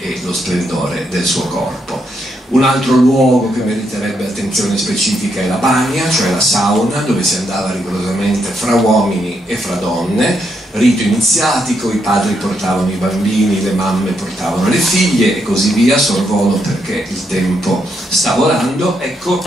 e lo splendore del suo corpo. Un altro luogo che meriterebbe attenzione specifica è la bagna, cioè la sauna, dove si andava rigorosamente fra uomini e fra donne, rito iniziatico, i padri portavano i bambini, le mamme portavano le figlie e così via, sorvolo perché il tempo sta volando. Ecco,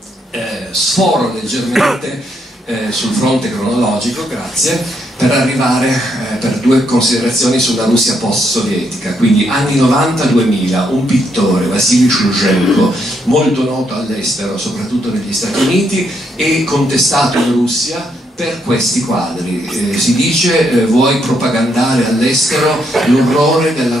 eh, sforo leggermente eh, sul fronte cronologico, grazie, per arrivare eh, per due considerazioni sulla Russia post-sovietica, quindi anni 90-2000, un pittore, Vasily Shuzhenko, molto noto all'estero, soprattutto negli Stati Uniti, e contestato in Russia per questi quadri. Eh, si dice eh, vuoi propagandare all'estero l'orrore della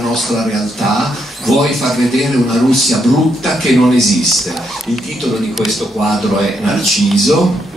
nostra realtà, vuoi far vedere una Russia brutta che non esiste. Il titolo di questo quadro è Narciso,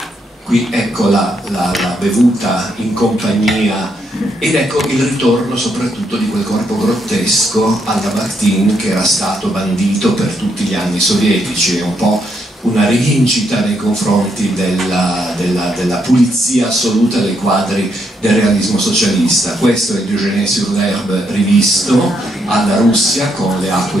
qui ecco la, la, la bevuta in compagnia ed ecco il ritorno soprattutto di quel corpo grottesco alla Bakhtin che era stato bandito per tutti gli anni sovietici, è un po' una rivincita nei confronti della, della, della, pulizia assoluta dei quadri del realismo socialista. Questo è Diogenes sur l'herbe rivisto alla Russia con le acque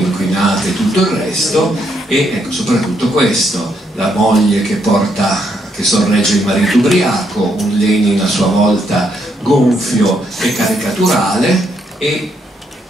inquinate e tutto il resto e ecco soprattutto questo, la moglie che porta che sorregge il marito ubriaco, un Lenin a sua volta gonfio e caricaturale e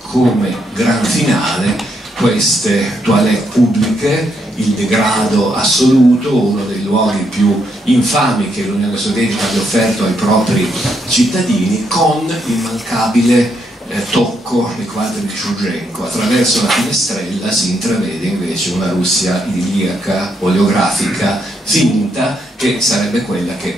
come gran finale queste toilette pubbliche, il degrado assoluto, uno dei luoghi più infami che l'Unione Sovietica abbia offerto ai propri cittadini, con l'immancabile eh, tocco nei quadri di Shevchenko. Attraverso la finestrella si intravede invece una Russia idilliaca, oleografica, finta, che sarebbe quella che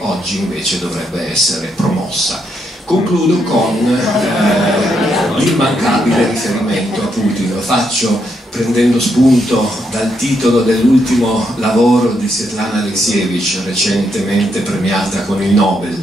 oggi invece dovrebbe essere promossa. Concludo con eh, l'immancabile riferimento a Putin, lo faccio prendendo spunto dal titolo dell'ultimo lavoro di Svetlana Alexievich, recentemente premiata con il Nobel.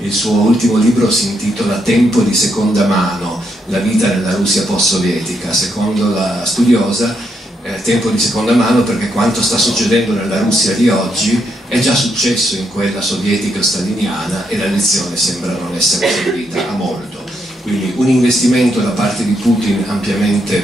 Il suo ultimo libro si intitola Tempo di seconda mano, la vita nella Russia post-sovietica. Secondo la studiosa, eh, tempo di seconda mano perché quanto sta succedendo nella Russia di oggi è già successo in quella sovietica staliniana e la lezione sembra non essere servita a molto. Quindi un investimento da parte di Putin ampiamente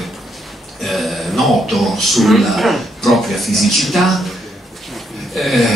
eh, noto sulla propria fisicità, eh,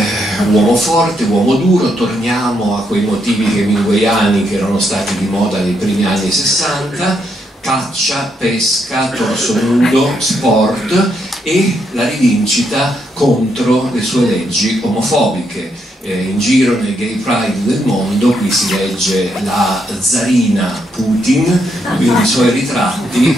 uomo forte, uomo duro, torniamo a quei motivi hemingwayani che erano stati di moda nei primi anni 60, caccia, pesca, torso nudo, sport e la rivincita contro le sue leggi omofobiche. Eh, in giro nel gay pride del mondo, qui si legge la zarina Putin, quindi i suoi ritratti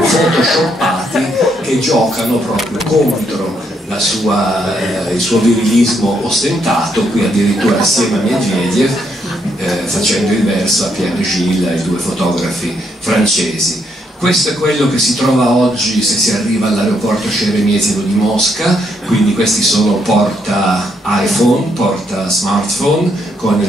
photoshoppati che giocano proprio contro sua, eh, il suo virilismo ostentato, qui addirittura assieme a Medvedev, eh, facendo il verso a Pierre Gilles, ai due fotografi francesi. Questo è quello che si trova oggi se si arriva all'aeroporto Sheremetyevo di Mosca, quindi questi sono porta iPhone, porta smartphone con il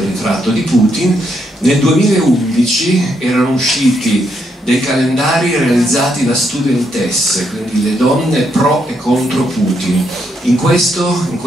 ritratto di Putin. Nel 2011 erano usciti dei calendari realizzati da studentesse, quindi le donne pro e contro Putin. In, questo, in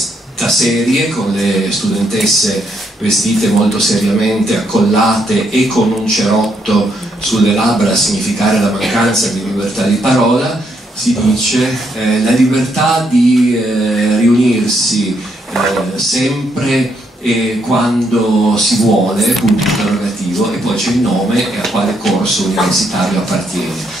questa serie, con le studentesse vestite molto seriamente, accollate e con un cerotto sulle labbra a significare la mancanza di libertà di parola, si dice eh, la libertà di eh, riunirsi eh, sempre e quando si vuole, punto interrogativo, e poi c'è il nome e a quale corso universitario appartiene.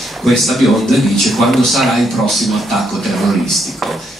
Questa bionda dice quando sarà il prossimo attacco terroristico.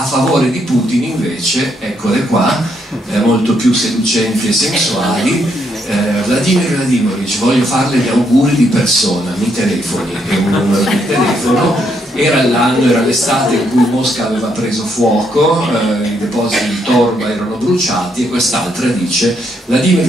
A favore di Putin invece, eccole qua, eh, molto più seducenti e sensuali, eh, Vladimir Vladimirovich, voglio farle gli auguri di persona, mi telefoni, e un numero di telefono, era l'anno, era l'estate in cui Mosca aveva preso fuoco, eh, i depositi di torba erano bruciati e quest'altra dice Vladimir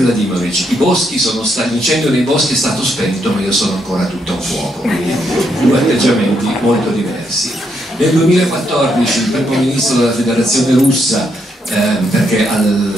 stati, l'incendio nei boschi è stato spento ma io sono ancora tutto a fuoco, quindi due atteggiamenti molto diversi. Nel 2014 il primo ministro della federazione russa, eh, perché al,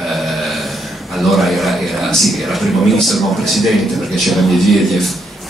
eh, allora era, era, sì, era primo ministro, non presidente perché c'era Medvedev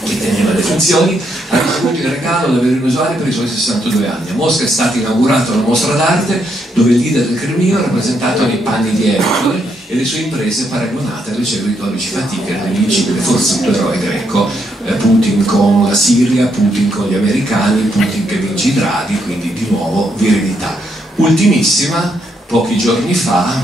che teneva le funzioni, ha ricevuto il regalo davvero inusuale per i suoi 62 anni. A Mosca è stata inaugurata una mostra d'arte dove il leader del Cremlino è rappresentato nei panni di Ercole e le sue imprese paragonate alle celluли dodici fatiche dell'invincibile forzuto eroe greco. Eh, Putin con la Siria, Putin con gli americani, Putin che vince i draghi, quindi di nuovo virilità. Ultimissima, pochi giorni fa,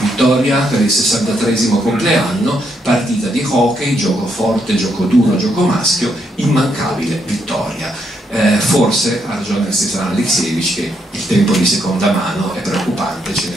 vittoria per il 63 compleanno, partita di hockey, gioco forte, gioco duro, gioco maschio, immancabile vittoria. Eh, forse ha ragione Stefano Alexievich che il tempo di seconda mano è preoccupante, ce ne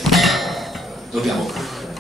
dobbiamo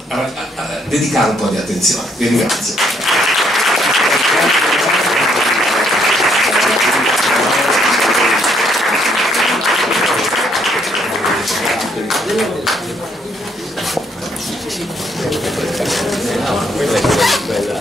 a, a, a, dedicare un po' di attenzione. Vi ringrazio.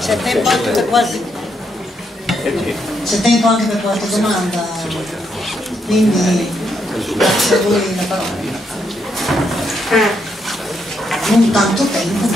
C'è tempo anche per qualche c'è tempo anche per qualche domanda, quindi grazie a voi la parola. Non tanto tempo.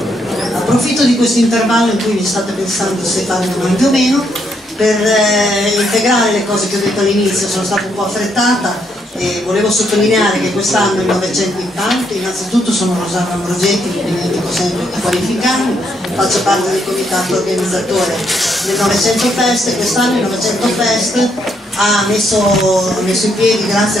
Approfitto di questo intervallo in cui vi state pensando se fare domande o meno per eh, integrare le cose che ho detto all'inizio, sono stata un po' affrettata e volevo sottolineare che quest'anno il 900 intanto, innanzitutto sono Rosanna Ambrogetti, mi dimentico sempre di qualificarmi, faccio parte del comitato organizzatore del 900 Fest e quest'anno il 900 Fest ha messo, messo in piedi grazie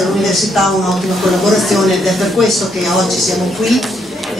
all'università un'ottima collaborazione ed è per questo che oggi siamo qui.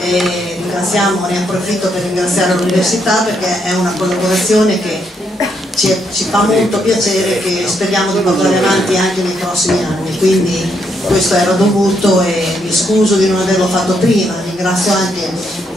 E ringraziamo, ne approfitto per ringraziare l'università perché è una collaborazione che ci, ci, fa molto piacere che speriamo di portare avanti anche nei prossimi anni, quindi questo era dovuto e mi scuso di non averlo fatto prima, ringrazio anche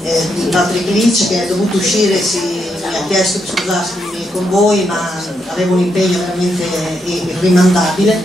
eh, Patrick Lynch che è dovuto uscire, si, mi ha chiesto di scusarmi con voi ma avevo un impegno veramente irrimandabile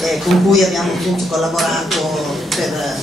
eh, con cui abbiamo tutti collaborato per,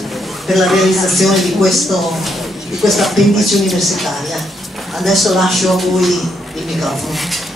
per la realizzazione di, questo, di questa appendice universitaria. Adesso lascio a voi il microfono.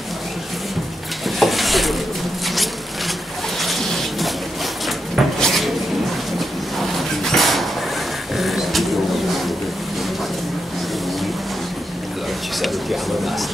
salutiamo e basta.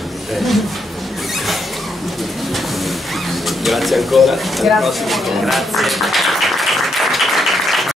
Grazie ancora. Grazie. Grazie.